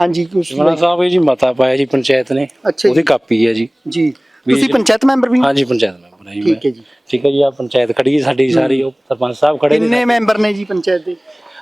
ਹਾਂਜੀ ਕੁਛ ਜਮਨਾ ਸਾਹਿਬ ਇਹ ਜੀ ਮਤਾ ਪਾਇਆ ਜੀ ਪੰਚਾਇਤ ਨੇ। ਅੱਛਾ ਜੀ। ਉਹਦੀ ਕਾਪੀ ਹੈ ਜੀ। ਜੀ। ਤੁਸੀਂ ਪੰਚਾਇਤ ਮੈਂਬਰ ਵੀ ਹੋ? ਹਾਂਜੀ ਪੰਚਾਇਤ ਮੈਂਬਰ ਹੈ ਜੀ ਠੀਕ ਹੈ ਮੈਂ। ਜੀ। ਠੀਕ ਹੈ ਜੀ ਆ ਪੰਚਾਇਤ ਖੜੀ ਹੈ ਸਾਡੀ ਸਾਰੀ ਉਹ ਸਰਪੰਚ ਸਾਹਿਬ ਖੜੇ ਕਿੰਨੇ ਨੇ ਮੈਂਬਰ ਨੇ ਜੀ ਪੰਚਾਇਤ ਦੇ?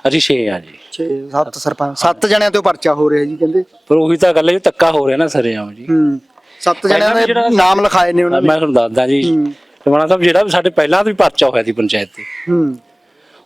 ਅਸੀਂ 6 ਆ ਜੀ। 6 7 ਸਰਪੰਚ 7 ਜਣਿਆਂ ਤੋਂ ਪਰਚਾ ਹੋ ਰਿਹਾ ਜੀ ਕਹਿੰਦੇ। ਪਰ ਉਹੀ ਤਾਂ ਗੱਲ ਹੈ ਜੀ ਧੱਕਾ ਹੋ ਰਿਹਾ ਨਾ ਸਰਿਆਮ ਜੀ। ਹੂੰ। 7 ਜਣਿਆਂ ਪਹਿਲਾਂ ਵੀ ਦੇ ਜਿਹੜਾ- ਨਾਮ ਲਿਖਾਏ ਨੇ ਉਹਨਾਂ ਨੇ ਮੈਂ ਤੁਹਾਨੂੰ ਦੱਸਦਾ ਜੀ ਜਮਨਾ ਸਾਹਿਬ ਜਿਹੜਾ ਵੀ ਸਾਡੇ ਪਹਿਲਾਂ ਤੋਂ ਵੀ ਪਰਚਾ ਹੋਇਆ ਸੀ ਪੰਚਾਇਤ ਤੇ। ਹੂੰ।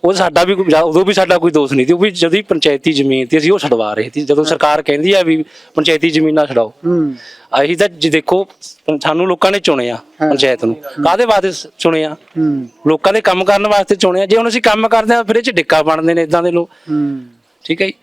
ਉਹ ਸਾਡਾ ਵੀ ਕੋਈ- ਉਦੋਂ ਵੀ ਸਾਡਾ ਕੋਈ ਦੋਸ਼ ਨਹੀਂ ਸੀ ਉਹ ਵੀ ਜਦੋਂ ਹੀ ਪੰਚਾਇਤੀ ਜ਼ਮੀਨ ਤੇ ਅਸੀਂ ਉਹ ਛਡਵਾ ਰਹੇ ਸੀ ਜਦੋਂ ਸਰਕਾਰ ਕਹਿੰਦੀ ਆ ਵੀ ਪੰਚਾਇਤੀ ਜ਼ਮੀਨਾਂ ਛਡਾਓ। ਹੂੰ। ਅਸੀਂ ਤਾਂ ਜੀ ਦੇਖੋ ਸਾਨੂੰ ਲੋਕਾਂ ਨੇ ਚੁਣਿਆ ਪੰਚਾਇਤ ਨੂੰ। ਕਾਹਦੇ ਵਾਸਤੇ ਸ- ਚੁਣਿਆ? ਹੂੰ। ਲੋਕਾਂ ਦੇ ਕੰਮ ਕਰਨ ਵਾਸਤੇ ਚੁਣਿਆ। ਜੇ ਹੁਣ ਅਸੀਂ ਕੰਮ ਕਰਦੇ ਆ ਫਿਰ ਇਹ ਚ ਡਿੱਕਾ ਬਣਦੇ ਨੇ ਇਦਾਂ ਦੇ ਲੋਕ। ਹੂੰ। ਠੀਕ ਹੈ ਜੀ?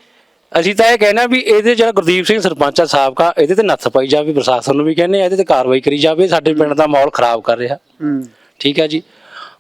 ਅਸੀਂ ਤਾਂ ਇਹ ਕਹਿਣਾ ਵੀ ਇਹਦੇ ਜਿਹੜਾ ਗੁਰਦੀਪ ਸਿੰਘ ਸਰਪੰਚ ਆ ਸਾਬਕਾ ਇਹਦੇ ਤੇ ਨੱਥ ਪਾਈ ਜਾਵੇ ਪ੍ਰਸ਼ਾਸਨ ਨੂੰ ਵੀ ਕਹਿੰਦੇ ਆ ਇਹਦੇ ਤੇ ਕਾਰਵਾਈ ਕਰੀ ਜਾਵੇ ਸਾਡੇ ਪਿੰਡ ਦਾ ਮਾਹੌਲ ਖਰਾਬ ਕਰ ਰਿਹਾ। ਹੂੰ। ਠੀਕ ਹੈ ਜੀ?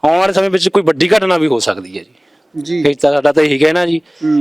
ਆਉਣ ਵਾਲੇ ਸਮੇਂ ਵਿੱਚ ਕੋਈ ਵੱਡੀ ਘਟਨਾ ਵੀ ਹੋ ਸਕਦੀ ਹੈ ਜੀ। ਜੀ। ਤਾਂ ਸਾਡਾ ਤਾਂ ਇਹੀ ਕਹਿਣਾ ਜੀ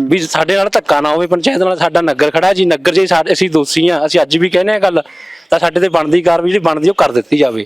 ਵੀ ਸਾਡੇ ਨਾਲ ਧੱਕਾ ਨਾ ਹੋਵੇ ਪੰਚਾਇਤ ਨਾਲ ਸਾਡਾ ਨਗਰ ਖੜਾ ਜੀ ਨਗਰ ਜੇ ਸਾਡੇ ਅਸੀਂ ਦੋਸ਼ੀ ਆ ਅਸੀਂ ਅੱਜ ਵੀ ਕਹਿੰਦੇ ਆ ਗੱਲ ਤਾਂ ਸਾਡੇ ਤੇ ਬਣਦੀ ਕਾਰਵਾਈ ਜਿਹੜੀ ਬਣਦੀ ਉਹ ਕਰ ਦਿੱਤੀ ਜਾਵੇ।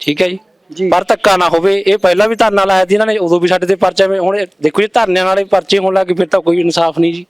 ਠੀਕ ਹੈ ਜੀ। ਪਰ ਧੱਕਾ ਨਾ ਹੋਵੇ ਇਹ ਪਹਿਲਾਂ ਵੀ ਧਰਨਾ ਲਾਇਆ ਸੀ ਇਹਨਾਂ ਨੇ ਉਦੋਂ ਵੀ ਸਾਡੇ ਤੇ ਪਰਚੇ। ਹੁਣ ਦੇਖੋ ਜੀ ਧਰਨਿਆਂ ਵਾਲੇ ਪਰਚੇ ਹੋਣ ਲੱਗੇ ਫਿਰ ਤਾਂ ਕੋਈ ਇਨਸਾਫ ਨਹੀਂ ਜੀ।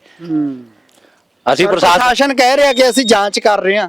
ਅਸੀਂ ਪ੍ਰਸ਼ਾਸਨ ਪ੍ਰਸ਼ਾਸਨ ਕਹਿ ਰਿਹਾ ਕਿ ਅਸੀਂ ਜਾਂਚ ਕਰ ਰਹੇ ਹਾਂ।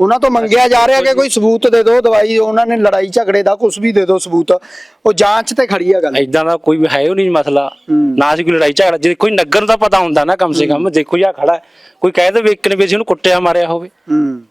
ਉਹਨਾਂ ਤੋਂ ਮੰਗਿਆ ਜਾ ਰਿਹਾ ਕਿ ਕੋਈ ਸਬੂਤ ਦੇ ਦਿਓ ਦਵਾਈ ਉਹਨਾਂ ਨੇ ਲੜਾਈ ਝਗੜੇ ਦਾ ਕੁਝ ਵੀ ਦੇ ਦਿਓ ਸਬੂਤ। ਉਹ ਜਾਂਚ ਤੇ ਖੜੀ ਆ ਗੱਲ। ਇਦਾਂ ਦਾ ਕੋਈ ਹੈ ਉਹ ਨਹੀਂ ਮਸਲਾ। ਨਾ ਅਸੀਂ ਕੋਈ ਲੜਾਈ ਝਗੜਾ ਜੇ ਕੋਈ ਨਗਰ ਦਾ ਪਤਾ ਹੁੰਦਾ ਨਾ ਕਮ ਸੇ ਕਮ ਦੇਖੋ ਜੀ ਆ ਖੜਾ। ਕੋਈ ਕਹਿ ਦੇ ਵੇਖ ਨੇ ਵੀ ਅਸੀਂ ਉਹਨੂੰ ਕੁੱਟਿਆ ਮਾਰਿਆ ਹੋਵੇ। ਹੂੰ।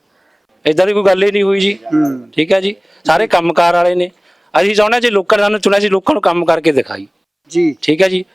ਇਦਾਂ ਦੀ ਕੋਈ ਗੱਲ ਹੀ ਨਹੀਂ ਹੋਈ ਜੀ। ਹੂੰ। ਠੀਕ ਹੈ ਜੀ। ਸਾਰੇ ਕੰਮਕਾਰ ਵਾਲੇ ਨੇ। ਅਸੀਂ ਚਾਹੁੰਦੇ ਜੀ ਲੋਕਾਂ ਨੇ ਸਾਨੂੰ ਚੁਣਿਆ ਸੀ ਲੋਕਾਂ ਨੂੰ ਕੰਮ ਕਰਕੇ ਦਿਖਾਈ। ਜੀ। ਠੀਕ ਹੈ ਜੀ।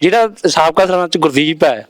ਜਿਹੜਾ ਸਾਬਕਾ ਸਰਪੰਚ ਗੁਰਦੀਪ ਹੈ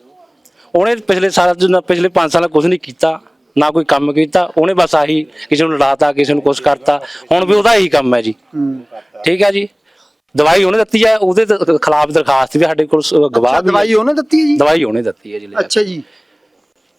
ਉਹਨੇ ਪਿਛਲੇ ਸਾਲ ਚ- ਪਿਛਲੇ 5 ਸਾਲਾਂ ਕੁਝ ਨਹੀਂ ਕੀਤਾ। ਨਾ ਕੋਈ ਕੰਮ ਕੀਤਾ ਉਹਨੇ ਬਸ ਆਹੀ ਕਿਸੇ ਨੂੰ ਲੜਾਤਾ ਕਿਸੇ ਨੂੰ ਕੁਝ ਕਰਤਾ। ਹੁਣ ਵੀ ਉਹਦਾ ਇਹੀ ਕੰਮ ਹੈ ਜੀ। ਠੀਕ ਹੈ ਜੀ? ਦਵਾਈ ਉਹਨੇ ਦਿੱਤੀ ਹੈ ਉਹਦੇ ਖਿਲਾਫ ਦਰਖਾਸਤ ਵੀ ਸਾਡੇ ਕੋਲ ਗਵਾਹ। ਦਵਾਈ ਉਹਨੇ ਦਿੱਤੀ ਹੈ ਜੀ? ਦਵਾਈ ਉਹਨੇ ਦਿੱਤੀ ਹੈ ਜੀ। ਅੱਛਾ ਜੀ।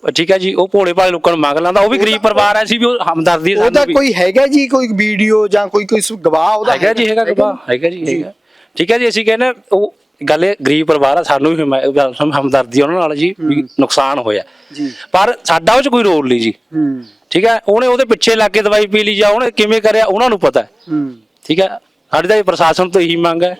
ਠੀਕ ਹੈ ਜੀ ਉਹ ਭੋਲੇ ਭਾਲੇ ਲੋਕਾਂ ਨੂੰ ਮੰਗ ਲਾਂਦਾ ਉਹ ਵੀ ਗਰੀਬ ਪਰਿਵਾਰ ਹੈ ਸੀ ਵੀ ਉਹ ਹਮਦਰਦੀ ਉਹਦਾ ਸਾਨੂੰ ਵੀ। ਕੋਈ ਹੈਗਾ ਜੀ ਕੋਈ ਵੀਡੀਓ ਜਾਂ ਕੋਈ ਕੋਈ ਗਵਾਹ ਉਹਦਾ ਹੈਗਾ ਜੀ ਹੈਗਾ ਗਵਾਹ ਹੈਗਾ ਜੀ ਹੈਗਾ। ਠੀਕ ਹੈ ਜੀ ਅਸੀਂ ਕਹਿੰਦੇ ਉਹ ਗੱਲ ਇਹ ਗਰੀਬ ਪਰਿਵਾਰ ਆ ਸਾਨੂੰ ਵੀ ਹਮਾ- ਹਮਦਰਦੀ ਉਹਨਾਂ ਨਾਲ ਜੀ ਵੀ ਨੁਕਸਾਨ ਹੋਇਆ। ਜੀ। ਪਰ ਸਾਡਾ ਉਹ ਚ ਕੋਈ ਰੋਲ ਨਹੀਂ ਜੀ। ਹੂੰ। ਠੀਕ ਹੈ ਉਹਨੇ ਉਹਦੇ ਪਿੱਛੇ ਲੱਗ ਕੇ ਦਵਾਈ ਪੀ ਲਈ ਜਾਂ ਉਹਨੇ ਕਿਵੇਂ ਕਰਿਆ ਉਹਨਾਂ ਨੂੰ ਪਤਾ ਹੈ। ਹੂੰ। ਠੀਕ ਹੈ ਸਾਡੀ ਤਾਂ ਇਹ ਪ੍ਰਸ਼ਾਸਨ ਤੋਂ ਇਹੀ ਮੰਗ ਹੈ।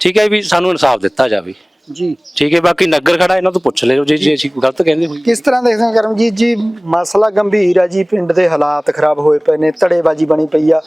ਠੀਕ ਹੈ ਵੀ ਸਾਨੂੰ ਇਨਸਾਫ ਦਿੱਤਾ ਜਾਵੇ। ਜੀ। ਠੀਕ ਹੈ ਬਾਕੀ ਨਗਰ ਖੜਾ ਇਹਨਾਂ ਤੋਂ ਪੁੱਛ ਲਿਓ ਜੇ ਜੇ ਅਸੀਂ ਗਲਤ ਕਹਿੰਦੇ ਹੋਈ ਕਿਸ ਤਰ੍ਹਾਂ ਦੇਖਦੇ ਹੋ ਕਰਮਜੀਤ ਜੀ? ਮਸਲਾ ਗੰਭੀਰ ਹੈ ਜੀ ਪਿੰਡ ਦੇ ਹਾਲਾਤ ਖਰਾਬ ਹੋਏ ਪਏ ਨੇ ਧੜੇਬਾਜ਼ੀ ਬਣੀ ਪਈ ਆ।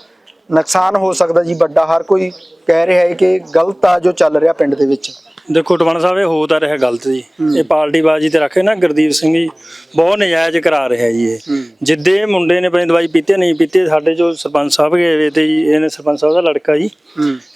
ਨੁਕਸਾਨ ਹੋ ਸਕਦਾ ਜੀ ਵੱਡਾ। ਹਰ ਕੋਈ ਕਹਿ ਰਿਹਾ ਹੈ ਕਿ ਗਲਤ ਆ ਜੋ ਚੱਲ ਰਿਹਾ ਪਿੰਡ ਦੇ ਵਿੱਚ। ਦੇਖੋ ਟਵਾਣਾ ਸਾਹਿਬ ਇਹ ਹੋ ਤਾਂ ਰਿਹਾ ਗਲਤ ਜੀ। ਇਹ ਪਾਰਟੀ ਬਾਜੀ ਤੇ ਰੱਖੇ ਨਾ ਗੁਰਦੀਪ ਸਿੰਘ ਜੀ ਬਹੁਤ ਨਜਾਇਜ਼ ਕਰਾ ਰਿਹਾ ਜੀ ਇਹ। ਜਿੱਦੇ ਮੁੰਡੇ ਨੇ ਆਪਣੀ ਦਵਾਈ ਪੀਤੀ ਨਹੀਂ ਪੀਤੀ ਸਾਡੇ ਜੋ ਸਰਪੰਚ ਸਾਹਿਬ ਗਏ ਵੇ ਤੇ ਜੀ ਇਹਨੇ ਸਰਪੰਚ ਸਾਹਿਬ ਦਾ ਲੜਕਾ ਜੀ।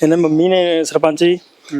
ਇਹਨੇ ਮੰਮੀ ਨੇ ਸਰਪੰਚ ਜੀ।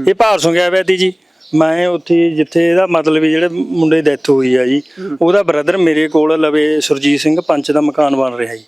ਇਹ ਭਾਰਸੋਂ ਗਿਆ ਵੇ ਤੀ ਜੀ। ਮੈਂ ਉੱਥੇ ਜਿੱਥੇ ਇਹਦਾ ਮਤਲਬ ਵੀ ਜਿਹੜੇ ਮੁੰਡੇ ਦੀ ਡੈਥ ਹੋਈ ਆ ਜੀ ਉਹਦਾ ਬ੍ਰਦਰ ਮੇਰੇ ਕੋਲ ਲਵੇ ਸੁਰਜੀਤ ਸਿੰਘ ਪੰਚ ਦਾ ਮਕਾਨ ਬਣ ਰਿਹਾ ਜੀ।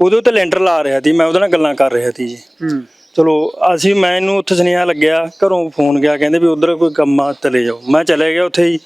ਉਹਦੇ ਉੱਤੇ ਲੈਂਟਰ ਲਾ ਰਿਹਾ ਸੀ ਮੈਂ ਉਹਦੇ ਨਾਲ ਗੱਲਾਂ ਕਰ ਰਿਹਾ ਸੀ ਜੀ। ਚਲੋ ਅਸੀਂ ਮੈਨੂੰ ਉੱਥੇ ਸੁਨੇਹਾ ਲੱਗਿਆ ਘਰੋਂ ਫੋਨ ਗਿਆ ਕਹਿੰਦੇ ਵੀ ਉਧਰ ਕੋਈ ਕੰਮ ਆ ਚਲੇ ਜਾਓ। ਮੈਂ ਚਲੇ ਗਿਆ ਉੱਥੇ ਹੀ।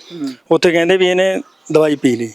ਉੱਥੇ ਕਹਿੰਦੇ ਵੀ ਇਹਨੇ ਦਵਾਈ ਪੀ ਲਈ।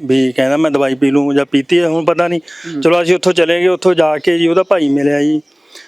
ਵੀ ਕਹਿੰਦਾ ਮੈਂ ਦਵਾਈ ਪੀ ਲੂੰ ਜਾਂ ਪੀਤੀ ਹੈ ਹੁਣ ਪਤਾ ਨਹੀਂ। ਚਲੋ ਅਸੀਂ ਉੱਥੋਂ ਚਲੇ ਗਏ ਉੱਥੋਂ ਜਾ ਕੇ ਜੀ ਉਹਦਾ ਭਾਈ ਮਿਲਿਆ ਜੀ।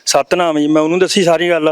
ਸਤਨਾਮ ਜੀ ਮੈਂ ਉਹਨੂੰ ਦੱਸੀ ਸਾਰੀ ਗੱਲ।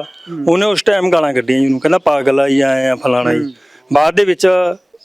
ਉਹਨੇ ਉਸ ਟਾਈਮ ਗਾਲਾਂ ਕੱਢੀਆਂ ਜੀ ਉਹਨੂੰ ਕਹਿੰਦਾ ਪਾਗਲ ਆ ਜੀ ਆਏ ਆ ਫਲਾਣਾ ਜੀ। ਬਾਅਦ ਦੇ ਵਿੱਚ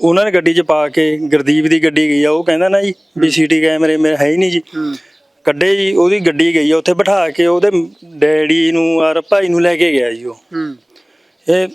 ਉਹਨਾਂ ਨੇ ਗੱਡੀ 'ਚ ਪਾ ਕੇ ਗੁਰਦੀਪ ਦੀ ਗੱਡੀ ਗਈ ਆ ਉਹ ਕਹਿੰਦਾ ਨਾ ਜੀ ਵੀ ਸੀਟੀ ਕੈਮਰੇ ਮੇਰੇ ਹੈ ਹੀ ਨਹੀਂ ਜੀ। ਕੱਢੇ ਜੀ ਉਹਦੀ ਗੱਡੀ ਗਈ ਆ ਉੱਥੇ ਬਿਠਾ ਕੇ ਉਹਦੇ ਡੈਡੀ ਨੂੰ ਔਰ ਭਾਈ ਨੂੰ ਲੈ ਕੇ ਗਿਆ ਜੀ ਉਹ। ਇਹ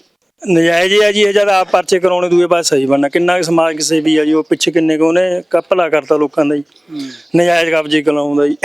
ਨਜਾਇਜ਼ ਹੀ ਆ ਜੀ ਇਹ ਜਦ ਆਪ ਪਰਚੇ ਕਰਾਉਣੇ ਦੂਏ ਪਾਸੇ ਸਹੀ ਬਣਨਾ। ਕਿੰਨਾ ਕੁ ਸਮਾਜ ਕਿਸੇ ਵੀ ਆ ਜੀ ਉਹ ਪਿੱਛੇ ਕਿੰਨੇ ਕੁ ਉਹਨੇ ਕਪਲਾ ਕਰਤਾ ਲੋਕਾਂ ਦਾ ਜੀ। ਨਜਾਇਜ਼ ਕਬਜ਼ੇ ਕਲਾਉਂਦਾ ਜੀ।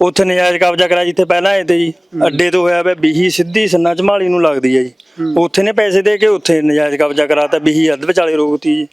ਉੱਥੇ ਨਜਾਇਜ਼ ਕਬਜ਼ਾ ਕਰਾ ਜਿੱਥੇ ਪਹਿਲਾਂ ਆਏ ਤੇ ਜੀ। ਅੱਡੇ ਤੋਂ ਹੋਇਆ ਵੇ ਬੀਹੀ ਸਿੱਧੀ ਸੰਨਾ ਝਮਾਲੀ ਨੂੰ ਲੱਗਦੀ ਹੈ ਜੀ। ਉੱਥੇ ਨੇ ਪੈਸੇ ਦੇ ਕੇ ਉੱਥੇ ਨਜਾਇਜ਼ ਕਬਜ਼ਾ ਕਰਾਤਾ ਬੀਹੀ ਅੱਧ ਵਿਚਾਲੇ ਰੋਕਤੀ ਜੀ।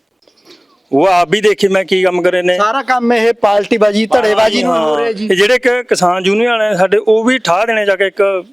ਉਹ ਆਪ ਵੀ ਦੇਖੀ ਮੈਂ ਕੀ ਕੰਮ ਕਰੇ ਨੇ। ਸਾਰਾ ਕੰਮ ਇਹ ਪਾਰਟੀਬਾਜ਼ੀ ਧੜੇਬਾਜ਼ੀ ਨੂੰ ਹੋ ਰਿਹਾ ਜੀ। ਜਿਹੜੇ ਕਿ ਕਿਸਾਨ ਯੂਨੀਅਨ ਵਾਲੇ ਸਾਡੇ ਉਹ ਵੀ ਠਾਹ ਦੇਣੇ ਜਾ ਕੇ ਇੱਕ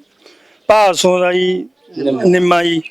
ਭਾਸੋਂ ਦਾ ਜੀ। ਨਿੰਮਾ। ਜੀ।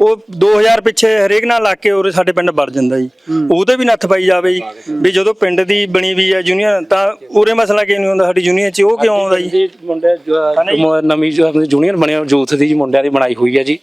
ਉਹ 2000 ਪਿੱਛੇ ਹਰੇਕ ਨਾਲ ਲਾ ਕੇ ਉਰੇ ਸਾਡੇ ਪਿੰਡ ਵੜ ਜਾਂਦਾ ਜੀ। ਉਹਦੇ ਵੀ ਨੱਥ ਪਾਈ ਜਾਵੇ ਜੀ। ਵੀ ਜਦੋਂ ਪਿੰਡ ਦੀ ਬਣੀ ਵੀ ਹੈ ਯੂਨੀਅਨ ਤਾਂ ਉਰੇ ਮਸਲਾ ਕਿਉਂ ਨਹੀਂ ਹੁੰਦਾ ਸਾਡੀ ਯੂਨੀਅਨ 'ਚ ਉਹ ਕਿਉਂ ਆਉਂਦਾ ਜੀ? ਮੁੰਡੇ ਜੋ ਨਵੀਂ ਜੂਨੀਅਰ ਬਣਿਆ ਯੂਥ ਦੀ ਜੀ ਮੁੰਡਿਆਂ ਦੀ ਬਣਾਈ ਹੋਈ ਹੈ ਜੀ।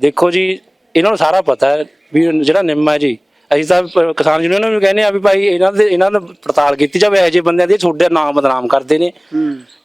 ਦੇਖੋ ਜੀ ਇਹਨਾਂ ਨੂੰ ਸਾਰਾ ਪਤਾ ਹੈ ਵੀ ਜਿਹੜਾ ਨਿੰਮ ਜੀ ਅਸੀਂ ਤਾਂ ਪ- ਕਿਸਾਨ ਯੂਨੀਅਨ ਨੂੰ ਵੀ ਕਹਿੰਦੇ ਆ ਵੀ ਭਾਈ ਇਹਨਾਂ ਦੇ ਇਹਨਾਂ ਦਾ ਪੜਤਾਲ ਕੀਤੀ ਜਾਵੇ ਇਹੋ ਜਿਹੇ ਬੰਦਿਆਂ ਦੀ ਛੋਡੇ ਨਾਮ ਬਦਨਾਮ ਕਰਦੇ ਨੇ।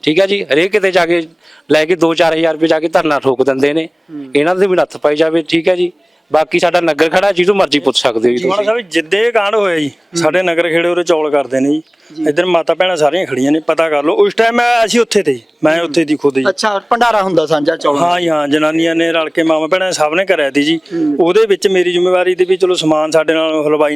ਠੀਕ ਹੈ ਜੀ? ਹਰੇਕ ਕਿਤੇ ਜਾ ਕੇ ਲੈ ਕੇ 2-4000 ਰੁਪਏ ਜਾ ਕੇ ਧਰਨਾ ਠੋਕ ਦਿੰਦੇ ਨੇ। ਇਹਨਾਂ ਦੇ ਵੀ ਨੱਥ ਪਾਈ ਜਾਵੇ ਠੀਕ ਹੈ ਜੀ? ਬਾਕੀ ਸਾਡਾ ਨਗਰ ਖੜਾ ਜਿਹਨੂੰ ਮਰਜ਼ੀ ਪੁੱਛ ਸਕਦੇ ਹੋ ਜੀ ਤੁਸੀਂ। ਸਾਹਿਬ ਜਿੱਦੇ ਕਾਂਡ ਹੋਇਆ ਜੀ ਸਾਡੇ ਨਗਰ ਖੇੜੇ ਉਰੇ ਚੌਲ ਕਰਦੇ ਨੇ ਜੀ। ਇੱਧਰ ਮਾਤਾ ਭੈਣਾਂ ਸਾਰੀਆਂ ਖੜੀਆਂ ਨੇ ਪਤਾ ਕਰ ਲਓ। ਉਸ ਟਾਈਮ ਅਸੀਂ ਉੱਥੇ ਤੇ ਜੀ, ਮੈਂ ਉੱਥੇ ਦੀ ਖੁਦ ਜੀ ਅੱਛਾ ਭੰਡਾਰਾ ਹੁੰਦਾ ਸਾਂਝਾ ਚੌਲਾਂ। ਦਾ। ਹਾਂ ਜੀ ਹਾਂ ਜਨਾਨੀਆਂ ਨੇ ਰਲ ਕੇ ਮਾਮਾ ਭੈਣਾਂ ਸਭ ਨੇ ਕਰਿਆ ਤੀ ਜੀ। ਉਹਦੇ ਵਿੱਚ ਮੇਰੀ ਜ਼ਿੰਮੇਵਾਰੀ ਤੇ ਵੀ ਚਲੋ ਸਮਾਨ ਸਾਡੇ ਨਾਲ ਹਲਵਾਈ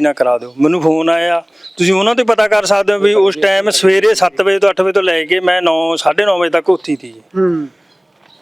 ਨਾ ਕਰਾ ਦਿਓ। ਮੈਨੂੰ ਫੋਨ ਆਇਆ। ਤੁਸੀਂ ਉਹਨਾਂ ਤੋਂ ਹੀ ਪਤਾ ਕਰ ਸਕਦੇ ਹੋ ਵੀ ਉਸ ਟਾਈਮ ਸਵੇਰੇ 7 ਵਜੇ ਤੋਂ 8 ਵਜੇ ਤੋਂ ਲੈ ਕੇ ਮੈਂ 9 9:30 ਵਜੇ ਤੱਕ ਉੱਥੀ ਤੀ ਜੀ। ਹੂੰ।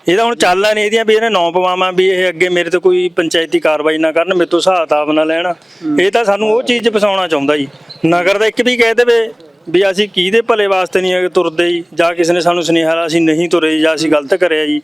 ਇਹਦਾ ਹੁਣ ਚੱਲਦਾ ਨਹੀਂ ਇਹਦੀਆਂ ਵੀ ਇਹਨੇ ਨੌ ਪਵਾਵਾਂ ਵੀ ਇਹ ਅੱਗੇ ਮੇਰੇ ਤੇ ਕੋਈ ਪੰਚਾਇਤੀ ਕਾਰਵਾਈ ਨਾ ਕਰਨ ਮੇਰੇ ਤੋਂ ਹਿਸਾਬ-ਕਿਤਾਬ ਨਾ ਲੈਣ। ਇਹ ਤਾਂ ਸਾਨੂੰ ਉਹ ਚੀਜ਼ ਫਸਾਉਣਾ ਚਾਹੁੰਦਾ ਜੀ। ਨਗਰ ਦਾ ਇੱਕ ਵੀ ਕਹਿ ਦੇਵੇ ਵੀ ਅਸੀਂ ਕਿਹਦੇ ਭਲੇ ਵਾਸਤੇ ਨਹੀਂ ਹੈਗੇ ਤੁਰਦੇ ਜੀ ਜਾਂ ਕਿਸੇ ਨੇ ਸਾਨੂੰ ਸੁਨੇਹਾ ਲਾਇਆ ਅਸੀਂ ਨਹੀਂ ਤੁਰੇ ਜੀ, ਜਾਂ ਅਸੀਂ ਗਲਤ ਕਰਿਆ ਜੀ।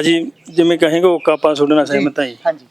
ਅਸੀਂ ਜਿਵੇਂ ਕਹੇਗੇ ਉਹ ਆਪਾਂ ਤੁਹਾਡੇ ਨਾਲ ਸਹਿਮਤ ਹਾਂ ਜੀ। ਹਾਂਜੀ।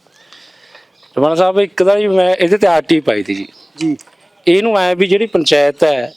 ਰਮਨ ਸਾਹਿਬ ਇੱਕ ਦਾ ਜੀ ਮੈਂ ਇਹਦੇ ਤੇ ਆਰਟੀ ਪਾਈ ਤੀ ਜੀ। ਜੀ। ਇਹਨੂੰ ਐ ਵੀ ਜਿਹੜੀ ਪੰਚਾਇਤ ਹੈ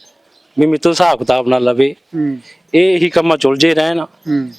ਵੀ ਮੇਰੇ ਤੋਂ ਹਿਸਾਬ ਕਿਤਾਬ ਨਾਲ ਲਵੇ। ਹੂੰ। ਇਹ ਇਹੀ ਕੰਮਾਂ ਚੁਲਝੇ ਰਹਿਣ। ਹੂੰ।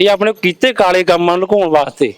ਇਹ ਆਪਣੇ ਕੀਤੇ ਕਾਲੇ ਕੰਮਾਂ ਨੂੰ ਲੁਕਾਉਣ ਵਾਸਤੇ।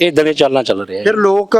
ਇਹ ਦਨੇ ਚੱਲਣਾ ਚੱਲ ਰਿਹਾ ਹੈ ਫਿਰ ਲੋਕ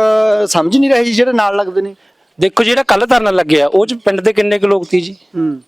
ਸਮਝ ਨਹੀਂ ਰਹੇ ਜੀ ਜਿਹੜੇ ਨਾਲ ਲੱਗਦੇ ਨੇ। ਦੇਖੋ ਜਿਹੜਾ ਕੱਲ ਧਰਨਾ ਲੱਗਿਆ ਉਹ ਚ ਪਿੰਡ ਦੇ ਕਿੰਨੇ ਕੁ ਲੋਕ ਸੀ ਜੀ? ਹੂੰ।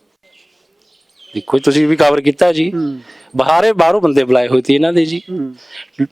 ਦੇਖੋ ਤੁਸੀਂ ਵੀ ਕਵਰ ਕੀਤਾ ਜੀ। ਹੂੰ। ਬਾਹਰੇ ਬਾਹਰੋਂ ਬੰਦੇ ਬੁਲਾਏ ਹੋਏ ਸੀ ਇਹਨਾਂ ਦੇ ਜੀ। ਹੂੰ।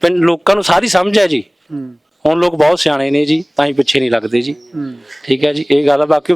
ਪਿੰਡ ਲੋਕਾਂ ਨੂੰ ਸਾਰੀ ਸਮਝ ਹੈ ਜੀ। ਹੂੰ। ਹੁਣ ਲੋਕ ਬਹੁਤ ਸਿਆਣੇ ਨੇ ਜੀ ਤਾਂ ਹੀ ਪਿੱਛੇ ਨਹੀਂ ਲੱਗਦੇ ਜੀ। ਹੂੰ। ਠੀਕ ਹੈ ਜੀ ਇਹ ਗੱਲ ਆ ਬਾਕੀ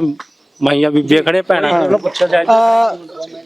ਮਾਈਆਂ ਬੀਬੀਆਂ ਖੜੇ ਭੈਣਾਂ ਨੂੰ ਪੁੱਛਿਆ ਜਾਏ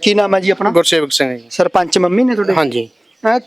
ਕੀ ਨਾਮ ਹੈ ਜੀ ਆਪਣਾ? ਗੁਰਸੇਵਕ ਸਿੰਘ ਜੀ। ਸਰਪੰਚ ਮੰਮੀ ਨੇ ਤੁਹਾਡੇ? ਹਾਂਜੀ।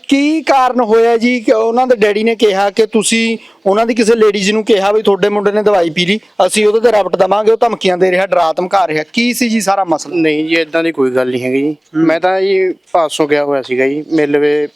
ਕੀ ਕਾਰਨ ਹੋਇਆ ਜੀ? ਕਿ ਉਹਨਾਂ ਦੇ ਡੈਡੀ ਨੇ ਕਿਹਾ ਕਿ ਤੁਸੀਂ ਉਹਨਾਂ ਦੀ ਕਿਸੇ ਲੇਡੀਜ਼ ਨੂੰ ਕਿਹਾ ਵੀ ਤੁਹਾਡੇ ਮੁੰਡੇ ਨੇ ਦਵਾਈ ਪੀ ਲਈ ਅਸੀਂ ਉਹਦੇ ਤੇ ਰਬਟ ਦਵਾਂਗੇ ਉਹ ਧਮਕੀਆਂ ਦੇ ਰਿਹਾ ਡਰਾ ਧਮਕਾ ਰਿਹਾ। ਕੀ ਸੀ ਜੀ ਸਾਰਾ ਮਸਲਾ? ਨਹੀਂ ਜੀ ਇਦਾਂ ਦੀ ਕੋਈ ਗੱਲ ਨਹੀਂ ਹੈਗੀ ਜੀ। ਮੈਂ ਤਾਂ ਜੀ ਪਾਸੋਂ ਗਿਆ ਹੋਇਆ ਸੀਗਾ ਜੀ ਮੇਰੇ ਲਵੇ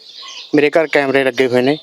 ਮੇਰੇ ਘਰ ਕੈਮਰੇ ਲੱਗੇ ਹੋਏ ਨੇ।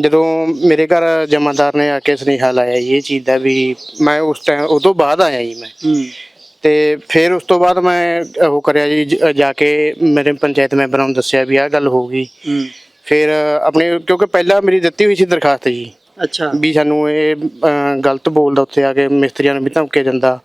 ਜਦੋਂ ਮੇਰੇ ਘਰ ਜਮਾਦਾਰ ਨੇ ਆ ਕੇ ਸੁਨੇਹਾ ਲਾਇਆ ਜੀ ਇਹ ਚੀਜ਼ ਦਾ ਵੀ ਮੈਂ ਉਸ ਟਾਈਮ ਤੋਂ ਬਾਅਦ ਆਇਆ ਜੀ ਮੈਂ। ਤੇ ਫਿਰ ਉਸ ਤੋਂ ਬਾਅਦ ਮੈਂ ਉਹ ਕਰਿਆ ਜੀ ਜ- ਜਾ ਕੇ ਮੇਰੇ ਪੰਚਾਇਤ ਮੈਂਬਰਾਂ ਨੂੰ ਦੱਸਿਆ ਵੀ ਆਹ ਗੱਲ ਹੋ ਗਈ। ਫਿਰ ਆਪਣੇ ਕਿਉਂਕਿ ਪਹਿਲਾਂ ਮੇਰੀ ਦਿੱਤੀ ਹੋਈ ਸੀ ਦਰਖਾਸਤ ਜੀ। ਅੱਛਾ। ਵੀ ਸਾਨੂੰ ਇਹ ਅਹ, ਗਲਤ ਬੋਲਦਾ ਉੱਥੇ ਆ ਕੇ ਮਿਸਤਰੀਆਂ ਨੂੰ ਵੀ ਧਮਕੇ ਦਿੰਦਾ।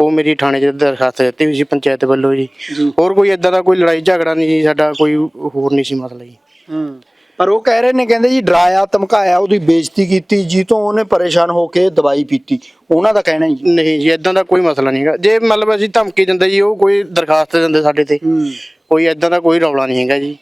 ਉਹ ਮੇਰੀ ਥਾਣੇ 'ਚ ਦਰਖਾਸਤ ਦਿੱਤੀ ਹੋਈ ਸੀ ਪੰਚਾਇਤ ਵੱਲੋਂ ਜੀ। ਹੋਰ ਕੋਈ ਇਦਾਂ ਦਾ ਕੋਈ ਲੜਾਈ ਝਗੜਾ ਨਹੀਂ ਜੀ ਸਾਡਾ ਕੋਈ ਹੋਰ ਨਹੀਂ ਸੀ ਮਸਲਾ ਜੀ। ਹੂੰ। ਪਰ ਉਹ ਕਹਿ ਰਹੇ ਨੇ ਕਹਿੰਦੇ ਜੀ ਡਰਾਇਆ ਧਮਕਾਇਆ ਉਹਦੀ ਬੇਇੱਜ਼ਤੀ ਕੀਤੀ ਜੀ ਤੋਂ ਉਹਨੇ ਪਰੇਸ਼ਾਨ ਹੋ ਕੇ ਦਵਾਈ ਪੀਤੀ। ਉਹਨਾਂ ਦਾ ਕਹਿਣਾ ਹੀ ਨਹੀਂ ਜੀ ਇਦਾਂ ਦਾ ਕੋਈ ਮਸਲਾ ਨਹੀਂ ਹੈਗਾ। ਜੇ ਮਤਲਬ ਅਸੀਂ ਧਮਕੀ ਦਿੰਦੇ ਜੀ ਉਹ ਕੋਈ ਦਰਖਾਸਤ ਦਿੰਦੇ ਸਾਡੇ ਤੇ। ਕੋਈ ਇਦਾਂ ਦਾ ਕੋਈ ਰੌਲਾ ਨਹੀਂ ਹੈਗਾ ਜੀ।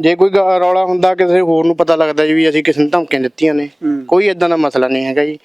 ਜੇ ਕੋਈ ਰੌਲਾ ਹੁੰਦਾ ਕਿਸੇ ਹੋਰ ਨੂੰ ਪਤਾ ਲੱਗਦਾ ਜੀ ਵੀ ਅਸੀਂ ਕਿਸੇ ਨੂੰ ਧਮਕੀਆਂ ਦਿੱਤੀਆਂ ਨੇ। ਕੋਈ ਇਦਾਂ ਦਾ ਮਸਲਾ ਨਹੀਂ ਹੈਗਾ ਜੀ।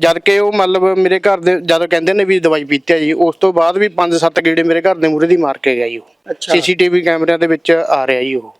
ਜਦ ਕਿ ਉਹ ਮਤਲਬ ਮੇਰੇ ਘਰ ਦੇ ਜਦੋਂ ਕਹਿੰਦੇ ਨੇ ਵੀ ਦਵਾਈ ਪੀਤੀ ਆ ਜੀ ਉਸ ਤੋਂ ਬਾਅਦ ਵੀ 5-7 ਗੇੜੇ ਮੇਰੇ ਘਰ ਦੇ ਮੂਹਰੇ ਦੀ ਮਾਰ ਕੇ ਗਿਆ ਜੀ ਉਹ। ਅੱਛਾ। ਸੀਸੀਟੀਵੀ ਕੈਮਰਿਆਂ ਦੇ ਵਿੱਚ ਆ ਰਿਹਾ ਜੀ ਉਹ।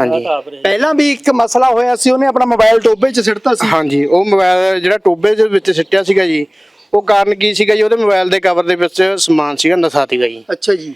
ਹਾਂਜੀ। ਪਹਿਲਾਂ ਵੀ ਇੱਕ ਮਸਲਾ ਹੋਇਆ ਸੀ ਉਹਨੇ ਆਪਣਾ ਮੋਬਾਈਲ ਟੋਬੇ 'ਚ ਸਿੱਟਤਾ ਸੀ। ਹਾਂਜੀ ਉਹ ਮੋਬਾਈਲ ਜਿਹੜਾ ਟੋਬੇ ਦੇ ਵਿੱਚ ਸਿੱਟਿਆ ਸੀਗਾ ਜੀ ਉਹ ਕਾਰਨ ਕੀ ਸੀਗਾ ਜੀ ਉਹਦੇ ਮੋਬਾਈਲ ਦੇ ਕਵਰ ਦੇ ਵਿੱਚ ਸਮਾਨ ਸੀਗਾ ਨਸ਼ਾ ਸੀਗਾ ਜੀ। ਅੱਛਾ ਜੀ।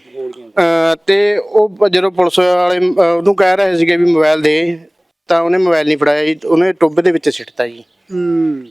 ਅਹ ਤੇ ਉਹ ਜਦੋਂ ਪੁਲਿਸ ਵਾਲੇ ਅਹ ਉਹਨੂੰ ਕਹਿ ਰਹੇ ਸੀਗੇ ਵੀ ਮੋਬਾਈਲ ਦੇ ਤਾਂ ਉਹਨੇ ਮੋਬਾਈਲ ਨਹੀਂ ਫੜਾਇਆ ਜੀ ਉਹਨੇ ਟੋਬੇ ਦੇ ਵਿੱਚ ਸਿੱਟਤਾ ਜੀ। ਹੂੰ।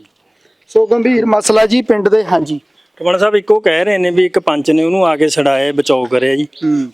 ਸੋ ਗੰਭੀਰ ਮਸਲਾ ਜੀ ਪਿੰਡ ਦੇ ਹਾਂਜੀ। ਕਮਲ ਸਾਹਿਬ ਇੱਕੋ ਕਹਿ ਰਹੇ ਨੇ ਵੀ ਇੱਕ ਪੰਚ ਨੇ ਉਹਨੂੰ ਆ ਕੇ ਛਡਾਇਆ ਬਚਾਓ ਕਰਿਆ ਜੀ।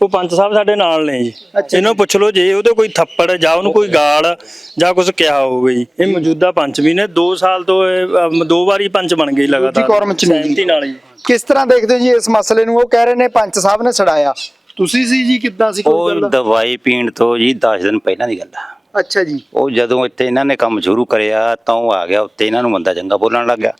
ਉਹ ਪੰਚ ਸਾਹਿਬ ਸਾਡੇ ਨਾਲ ਨੇ ਜੀ। ਇਹਨੂੰ ਪੁੱਛ ਲਓ ਜੇ ਉਹਦੇ ਕੋਈ ਥੱਪੜ ਜਾਂ ਉਹਨੂੰ ਕੋਈ ਗਾਲ ਜਾਂ ਕੁਝ ਕਿਹਾ ਹੋਵੇ ਜੀ। ਇਹ ਮੌਜੂਦਾ ਪੰਚ ਵੀ ਨੇ 2 ਸਾਲ ਤੋਂ ਦੋ ਵਾਰੀ ਪੰਚ ਬਣ ਗਏ ਲਗਾਤਾਰ। ਸਹਿਮਤੀ ਨਾਲ ਜੀ। ਕਿਸ ਤਰ੍ਹਾਂ ਦੇਖਦੇ ਹੋ ਜੀ ਇਸ ਮਸਲੇ ਨੂੰ? ਉਹ ਕਹਿ ਰਹੇ ਨੇ ਪੰਚ ਸਾਹਿਬ ਨੇ ਛੜਾਇਆ ਤੁਸੀਂ ਸੀ ਜੀ ਕਿੱਦਾਂ ਸੀ ਕੋਈ ਉਹ ਦਵਾਈ ਪੀਣ ਤੋਂ ਜੀ 10 ਦਿਨ ਪਹਿਲਾਂ ਦੀ ਗੱਲ ਆ। ਅੱਛਾ ਜੀ। ਉਹ ਜਦੋਂ ਇੱਥੇ ਇਹਨਾਂ ਨੇ ਕੰਮ ਸ਼ੁਰੂ ਕਰਿਆ ਤਾਂ ਉਹ ਆ ਗਿਆ ਉੱਤੇ ਇਹਨਾਂ ਨੂੰ ਬੰਦਾ ਚੰਗਾ ਬੋਲਣ ਲੱਗ ਗਿਆ।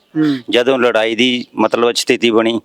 ਜਦੋਂ ਲੜਾਈ ਦੀ ਮਤਲਬ ਸਥਿਤੀ ਬਣੀ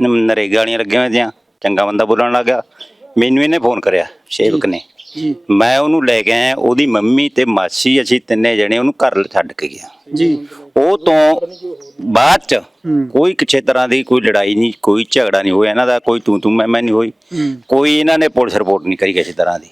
ਨਰੇਗਾ ਵਾਲੀਆਂ ਲੱਗੀਆਂ ਹੋਈਆਂ ਚੰਗਾ ਬੰਦਾ ਬੋਲਣ ਲੱਗ ਗਿਆ। ਮੈਨੂੰ ਇਹਨੇ ਫੋਨ ਕਰਿਆ ਸੇਵਕ ਨੇ। ਮੈਂ ਉਹਨੂੰ ਲੈ ਕੇ ਆਇਆ ਉਹਦੀ ਮੰਮੀ ਤੇ ਮਾਸੀ ਅਸੀਂ ਤਿੰਨੇ ਜਣੇ ਉਹਨੂੰ ਘਰ ਛੱਡ ਕੇ ਗਿਆ ਜੀ। ਉਹ ਤੋਂ ਬਾਅਦ ਚ ਕੋਈ ਕਿਸੇ ਤਰ੍ਹਾਂ ਦੀ ਕੋਈ ਲੜਾਈ ਨਹੀਂ ਕੋਈ ਝਗੜਾ ਨਹੀਂ ਹੋਇਆ। ਇਹਨਾਂ ਦਾ ਕੋਈ ਤੂੰ ਤੂੰ ਮੈਂ ਮੈਂ ਨਹੀਂ ਹੋਈ। ਕੋਈ ਇਹਨਾਂ ਨੇ ਪੁਲਿਸ ਰਿਪੋਰਟ ਨਹੀਂ ਕਰੀ ਕਿਸੇ ਤਰ੍ਹਾਂ ਦੀ।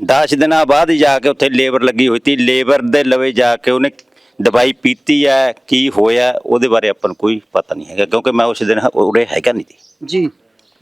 10 ਦਿਨਾਂ ਬਾਅਦ ਹੀ ਜਾ ਕੇ ਉੱਥੇ ਲੇਬਰ ਲੱਗੀ ਹੋਈ ਸੀ ਲੇਬਰ ਦੇ ਲਵੇ ਜਾ ਕੇ ਉਹਨੇ ਦਵਾਈ ਪੀਤੀ ਹੈ ਕੀ ਹੋਇਆ ਉਹਦੇ ਬਾਰੇ ਆਪਾਂ ਨੂੰ ਕੋਈ ਪਤਾ ਨਹੀਂ ਹੈਗਾ ਕਿਉਂਕਿ ਮੈਂ ਉਸ ਦਿਨ ਉਰੇ ਹੈਗਾ ਨਹੀਂ ਸੀ ਜੀ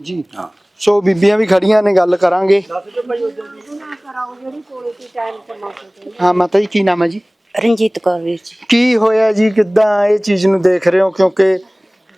ਜੀ। ਹਾਂ। ਸੋ ਬੀਬੀਆਂ ਵੀ ਖੜੀਆਂ ਨੇ ਗੱਲ ਕਰਾਂਗੇ। ਹਾਂ ਮਾਤਾ ਜੀ ਕੀ ਨਾਮ ਹੈ ਜੀ? ਰਣਜੀਤ ਕੌਰ ਵੀਰ ਜੀ। ਕੀ ਹੋਇਆ ਜੀ? ਕਿੱਦਾਂ ਇਹ ਚੀਜ਼ ਨੂੰ ਦੇਖ ਰਹੇ ਹੋ? ਕਿਉਂਕਿ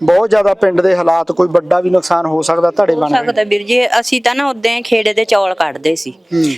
ਬਹੁਤ ਜ਼ਿਆਦਾ ਪਿੰਡ ਦੇ ਹਾਲਾਤ ਕੋਈ ਵੱਡਾ ਵੀ ਨੁਕਸਾਨ ਹੋ ਸਕਦਾ ਧੜੇ ਹੋ ਬਣ ਸਕਦਾ ਵੀਰ ਜੀ ਅਸੀਂ ਤਾਂ ਨਾ ਉਦੋਂ ਖੇੜੇ ਦੇ ਚੌਲ ਕੱਢਦੇ ਸੀ।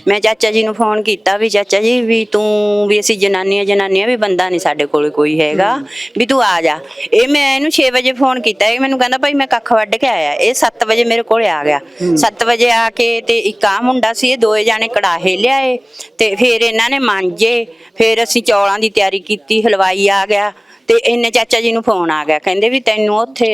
ਮੈਂ ਚਾਚਾ ਜੀ ਨੂੰ ਫੋਨ ਕੀਤਾ ਵੀ ਚਾਚਾ ਜੀ ਵੀ ਤੂੰ ਵੀ ਅਸੀਂ ਜਨਾਨੀਆਂ ਜਨਾਨੀਆਂ ਵੀ ਬੰਦਾ ਨਹੀਂ ਸਾਡੇ ਕੋਲ ਕੋਈ ਹੈਗਾ। ਵੀ ਤੂੰ ਆ ਜਾ। ਇਹ ਮੈਂ ਇਹਨੂੰ 6 ਵਜੇ ਫੋਨ ਕੀਤਾ। ਇਹ ਮੈਨੂੰ ਕਹਿੰਦਾ ਭਾਈ ਮੈਂ ਕੱਖ ਵੱਢ ਕੇ ਆਇਆ। ਇਹ 7 ਵਜੇ ਮੇਰੇ ਕੋਲ ਆ ਗਿਆ। 7 ਵਜੇ ਆ ਕੇ ਤੇ ਇੱਕ ਆ ਮੁੰਡਾ ਸੀ ਇਹ ਦੋਏ ਜਾਣੇ ਕੜਾਹੇ ਲਿਆਏ ਤੇ ਫਿਰ ਇਹਨਾਂ ਨੇ ਮਾਂਜੇ। ਫਿਰ ਅਸੀਂ ਚੌਲਾਂ ਦੀ ਤਿਆਰੀ ਕੀਤੀ ਹਲਵਾਈ ਆ ਗਿਆ। ਤੇ ਇੰਨੇ ਚਾਚਾ ਜੀ ਨੂੰ ਫੋਨ ਆ ਗਿਆ। ਕਹਿੰਦੇ ਵੀ ਤੈਨੂੰ ਉੱਥੇ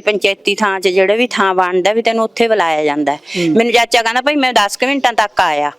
ਪੰਚਾਇਤੀ ਥਾਂ 'ਚ ਜਿਹੜੇ ਵੀ ਥਾਂ ਬਣਦਾ ਵੀ ਤੈਨੂੰ ਉੱਥੇ ਬੁਲਾਇਆ ਜਾਂਦਾ। ਮੈਨੂੰ ਚਾਚਾ ਕਹਿੰਦਾ ਭਾਈ ਮੈਂ 10 ਕੁ ਮਿੰਟਾਂ ਤੱਕ ਆਇਆ।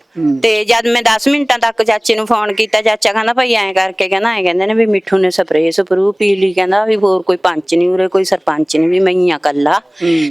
ਤੇ ਜਦ ਮੈਂ 10 ਮਿੰਟਾਂ ਤੱਕ ਚਾਚੇ ਨੂੰ ਫੋਨ ਕੀਤਾ ਚਾਚਾ ਕਹਿੰਦਾ ਭਾਈ ਐਂ ਕਰਕੇ ਕਹਿੰਦਾ ਐਂ ਕਹਿੰਦੇ ਨੇ ਵੀ ਮਿੱਠੂ ਨੇ ਸਪਰੇਅ ਸਪਰੂ ਪੀ ਲਈ ਕਹਿੰਦਾ ਵੀ ਹੋਰ ਕੋਈ ਪੰਚ ਨਹੀਂ ਉਰੇ ਕੋਈ ਸਰਪੰਚ ਨਹੀਂ ਵੀ ਮੈਂ ਕੱਲਾ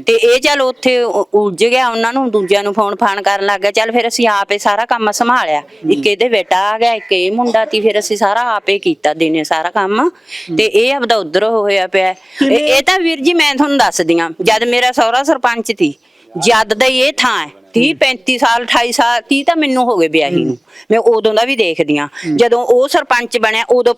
ਤੇ ਇਹ ਚੱਲ ਉੱਥੇ ਉਲਝ ਗਿਆ ਉਹਨਾਂ ਨੂੰ ਦੂਜਿਆਂ ਨੂੰ ਫੋਨ ਫਾਨ ਕਰਨ ਲੱਗ ਗਿਆ ਚੱਲ ਫਿਰ ਅਸੀਂ ਆਪੇ ਸਾਰਾ ਕੰਮ ਸੰਭਾਲਿਆ। ਇੱਕ ਇਹਦੇ ਬੇਟਾ ਆ ਗਿਆ ਇੱਕ ਇਹ ਮੁੰਡਾ ਤੀ ਫਿਰ ਅਸੀਂ ਸਾਰਾ ਆਪੇ ਕੀਤਾ ਦਿਨੇ ਸਾਰਾ ਕੰਮ। ਤੇ ਇਹ ਆਪਦਾ ਉਧਰ ਹੋਇਆ ਪਿਆ। ਇਹ ਤਾਂ ਵੀਰ ਜੀ ਮੈਂ ਤੁਹਾਨੂੰ ਦੱਸਦੀ ਆ ਜਦ ਮੇਰਾ ਸਹੁਰਾ ਸਰਪੰਚ ਸੀ ਜਦ ਦਾ ਇਹ ਥਾਂ ਹੈ 30 35 ਸਾਲ 28 ਸਾਲ 30 ਤਾਂ ਮੈਨੂੰ ਹੋ ਗਏ ਵਿਆਹੀ ਨੂੰ। ਮੈਂ ਉਦੋਂ ਦਾ ਵੀ ਦੇਖਦੀ ਆ ਜਦੋਂ ਉਹ ਸਰਪੰਚ ਬਣਿਆ ਉਦੋਂ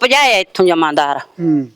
ਭਜਾਇਆ ਇੱਥੋਂ ਜਮਾਦਾਰ। ਹੂੰ।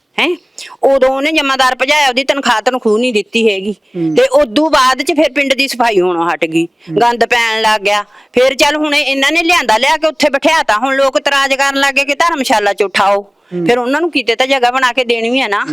ਉਦੋਂ ਉਹਨੇ ਜਮਾਦਾਰ ਭਜਾਇਆ ਉਹਦੀ ਤਨਖਾਹ ਤਨਖੂ ਨਹੀਂ ਦਿੱਤੀ ਹੈਗੀ। ਤੇ ਉਦੋਂ ਬਾਅਦ ਚ ਫਿਰ ਪਿੰਡ ਦੀ ਸਫ਼ਾਈ ਹੋਣੋਂ ਹਟ ਗਈ। ਗੰਦ ਪੈਣ ਲੱਗ ਗਿਆ। ਫਿਰ ਚੱਲ ਹੁਣ ਇਹਨਾਂ ਨੇ ਲਿਆਂਦਾ ਲਿਆ ਕੇ ਉੱਥੇ ਬਿਠਾਤਾ। ਹੁਣ ਲੋਕ ਇਤਰਾਜ਼ ਕਰਨ ਲੱਗੇ ਕਿ ਧਰਮਸ਼ਾਲਾ ਚ ਉਠਾਓ। ਫਿਰ ਉਹਨਾਂ ਨੂੰ ਕਿਤੇ ਤਾਂ ਜਗ੍ਹਾ ਬਣਾ ਕੇ ਦੇਣੀ ਹੈ ਨਾ।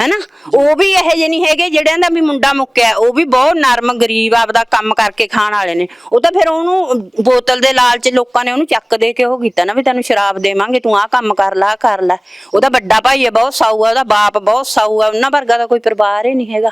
ਹੈਨਾ? ਉਹ ਵੀ ਇਹੋ ਜਿਹੇ ਨਹੀਂ ਹੈਗੇ ਜਿਹੜਿਆਂ ਦਾ ਵੀ ਮੁੰਡਾ ਮੁੱਕਿਆ ਉਹ ਵੀ ਬਹੁਤ ਨਰਮ ਗਰੀਬ ਆਪਦਾ ਕੰਮ ਕਰਕੇ ਖਾਣ ਵਾਲੇ ਨੇ। ਉਹ ਤਾਂ ਫਿਰ ਉਹਨੂੰ ਬੋਤਲ ਦੇ ਲਾਲਚ ਲੋਕਾਂ ਨੇ ਉਹਨੂੰ ਚੱਕ ਦੇ ਕੇ ਉਹ ਕੀਤਾ ਨਾ ਵੀ ਤੈਨੂੰ ਸ਼ਰਾਬ ਦੇਵਾਂਗੇ ਤੂੰ ਆਹ ਕੰਮ ਕਰ ਲੈ ਆਹ ਕਰ ਲੈ। ਉਹਦਾ ਵੱਡਾ ਭਾਈ ਹੈ ਬਹੁਤ ਸਾਊ ਆ ਉਹਦਾ ਬਾਪ ਬਹੁਤ ਸਾਊ ਆ। ਉਹਨਾਂ ਵਰਗਾ ਦਾ ਕੋਈ ਪਰਿਵਾਰ ਹੀ ਨਹੀਂ ਹੈਗਾ।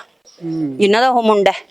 ਜਿਨ੍ਹਾਂ ਦਾ ਉਹ ਮੁੰਡਾ ਹੈ।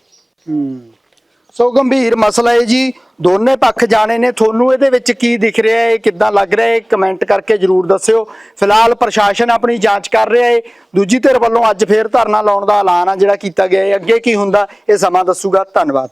ਸੋ ਗੰਭੀਰ ਮਸਲਾ ਹੈ ਜੀ। ਦੋਨੇ ਪੱਖ ਜਾਣੇ ਨੇ। ਤੁਹਾਨੂੰ ਇਹਦੇ ਵਿੱਚ ਕੀ ਦਿਖ ਰਿਹਾ ਹੈ? ਕਿੱਦਾਂ ਲੱਗ ਰਿਹਾ ਹੈ? ਕਮੈਂਟ ਕਰਕੇ ਜਰੂਰ ਦੱਸਿਓ। ਫਿਲਹਾਲ ਪ੍ਰਸ਼ਾਸਨ ਆਪਣੀ ਜਾਂਚ ਕਰ ਰਿਹਾ ਹੈ। ਦੂਜੀ ਧਿਰ ਵੱਲੋਂ ਅੱਜ ਫੇਰ ਧਰਨਾ ਲਾਉਣ ਦਾ ਐਲਾਨ ਆ ਜਿਹੜਾ ਕੀਤਾ ਗਿਆ ਹੈ। ਅੱਗੇ ਕੀ ਹੁੰਦਾ, ਇਹ ਸਮਾਂ ਦੱਸੂਗਾ। ਧੰਨਵਾਦ।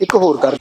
ਇੱਕ ਹੋਰ ਕਰ।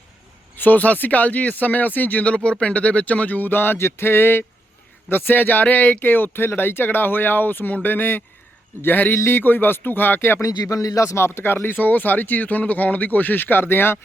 ਸੋ ਸਤਿ ਸ਼੍ਰੀ ਅਕਾਲ ਜੀ। ਇਸ ਸਮੇਂ ਅਸੀਂ ਜਿੰਦਲਪੁਰ ਪਿੰਡ ਦੇ ਵਿੱਚ ਮੌਜੂਦ ਹਾਂ, ਜਿੱਥੇ ਦੱਸਿਆ ਜਾ ਰਿਹਾ ਹੈ ਕਿ ਉੱਥੇ ਲੜਾਈ ਝਗੜਾ ਹੋਇਆ। ਉਸ ਮੁੰਡੇ ਨੇ ਜ਼ਹਿਰੀਲੀ ਕੋਈ ਵਸਤੂ ਖਾ ਕੇ ਆਪਣੀ ਜੀਵਨ ਲੀਲਾ ਸਮਾਪਤ ਕਰ ਲਈ, ਸੋ ਉਹ ਸਾਰੀ ਚੀਜ਼ ਤੁਹਾਨੂੰ ਦਿਖਾਉਣ ਦੀ ਕੋਸ਼ਿਸ਼ ਕਰਦੇ ਹਾਂ।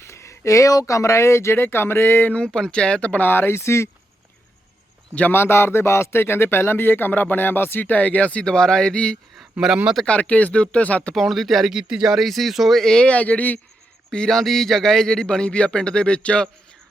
ਇਹ ਉਹ ਕਮਰਾ ਹੈ ਜਿਹੜੇ ਕਮਰੇ ਨੂੰ ਪੰਚਾਇਤ ਬਣਾ ਰਹੀ ਸੀ। ਜਮਾਦਾਰ ਦੇ ਵਾਸਤੇ ਕਹਿੰਦੇ ਪਹਿਲਾਂ ਵੀ ਇਹ ਕਮਰਾ ਬਣਿਆ ਵਾ ਸੀ ਢਹਿ ਗਿਆ ਸੀ ਦੁਬਾਰਾ ਇਹਦੀ ਮੁਰੰਮਤ ਕਰਕੇ ਇਸ ਦੇ ਉੱਤੇ ਸੱਤ ਪਾਉਣ ਦੀ ਤਿਆਰੀ ਕੀਤੀ ਜਾ ਰਹੀ ਸੀ। ਸੋ ਇਹ ਹੈ ਜਿਹੜੀ ਪੀਰਾਂ ਦੀ ਜਗ੍ਹਾ ਹੈ ਜਿਹੜੀ ਬਣੀ ਵੀ ਆ ਪਿੰਡ ਦੇ ਵਿੱਚ।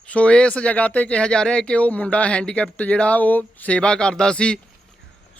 ਸੋ ਇਸ ਜਗ੍ਹਾ ਤੇ ਕਿਹਾ ਜਾ ਰਿਹਾ ਹੈ ਕਿ ਉਹ ਮੁੰਡਾ ਹੈਂਡੀਕੈਪਟ ਜਿਹੜਾ ਉਹ ਸੇਵਾ ਕਰਦਾ ਸੀ।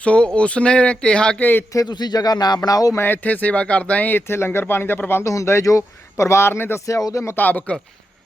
ਸੋ ਉਸਨੇ ਕਿਹਾ ਕਿ ਇੱਥੇ ਤੁਸੀਂ ਜਗ੍ਹਾ ਨਾ ਬਣਾਓ, ਮੈਂ ਇੱਥੇ ਸੇਵਾ ਕਰਦਾ ਹਾਂ ਇੱਥੇ ਲੰਗਰ ਪਾਣੀ ਦਾ ਪ੍ਰਬੰਧ ਹੁੰਦਾ ਹੈ ਜੋ ਪਰਿਵਾਰ ਨੇ ਦੱਸਿਆ ਉਹਦੇ ਮੁਤਾਬਕ।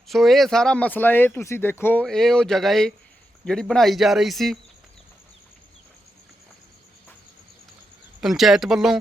ਸੋ ਇਹ ਸਾਰਾ ਮਸਲਾ ਇਹ ਤੁਸੀਂ ਦੇਖੋ, ਇਹ ਉਹ ਜਗ੍ਹਾ ਹੈ ਜਿਹੜੀ ਬਣਾਈ ਜਾ ਰਹੀ ਸੀ ਪੰਚਾਇਤ ਵੱਲੋਂ।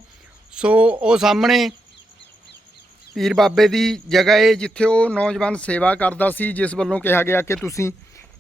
ਸੋ ਉਹ ਸਾਹਮਣੇ ਪੀਰ ਬਾਬੇ ਦੀ ਜਗ੍ਹਾ ਹੈ ਜਿੱਥੇ ਉਹ ਨੌਜਵਾਨ ਸੇਵਾ ਕਰਦਾ ਸੀ, ਜਿਸ ਵੱਲੋਂ ਕਿਹਾ ਗਿਆ ਕਿ ਤੁਸੀਂ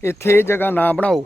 ਇੱਥੇ ਜਗ੍ਹਾ ਨਾ ਬਣਾਓ।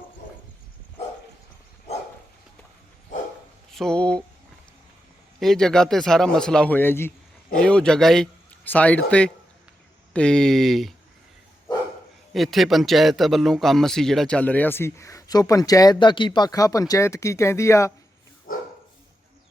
ਸੋ ਇਹ ਜਗ੍ਹਾ ਤੇ ਸਾਰਾ ਮਸਲਾ ਹੋਇਆ ਜੀ। ਇਹ ਉਹ ਜਗ੍ਹਾ ਏ ਸਾਈਡ ਤੇ ਤੇ ਇੱਥੇ ਪੰਚਾਇਤ ਵੱਲੋਂ ਕੰਮ ਸੀ ਜਿਹੜਾ ਚੱਲ ਰਿਹਾ ਸੀ। ਸੋ ਪੰਚਾਇਤ ਦਾ ਕੀ ਪੱਖ ਆ? ਪੰਚਾਇਤ ਕੀ ਕਹਿੰਦੀ ਆ?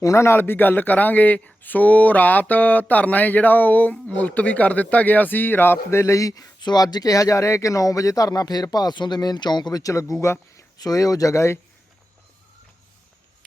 ਉਹਨਾਂ ਨਾਲ ਵੀ ਗੱਲ ਕਰਾਂਗੇ। ਸੋ ਰਾਤ ਧਰਨਾ ਹੈ ਜਿਹੜਾ, ਉਹ ਮੁਲਤਵੀ ਕਰ ਦਿੱਤਾ ਗਿਆ ਸੀ ਰਾਤ ਦੇ ਲਈ। ਸੋ ਅੱਜ ਕਿਹਾ ਜਾ ਰਿਹਾ ਹੈ ਕਿ 9 ਵਜੇ ਧਰਨਾ ਫੇਰ ਭਾਦਸੋਂ ਦੇ ਮੇਨ ਚੌਂਕ ਵਿੱਚ ਲੱਗੂਗਾ। ਸੋ ਇਹ ਉਹ ਜਗ੍ਹਾ ਹੈ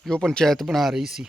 ਜੋ ਪੰਚਾਇਤ ਬਣਾ ਰਹੀ ਸੀ।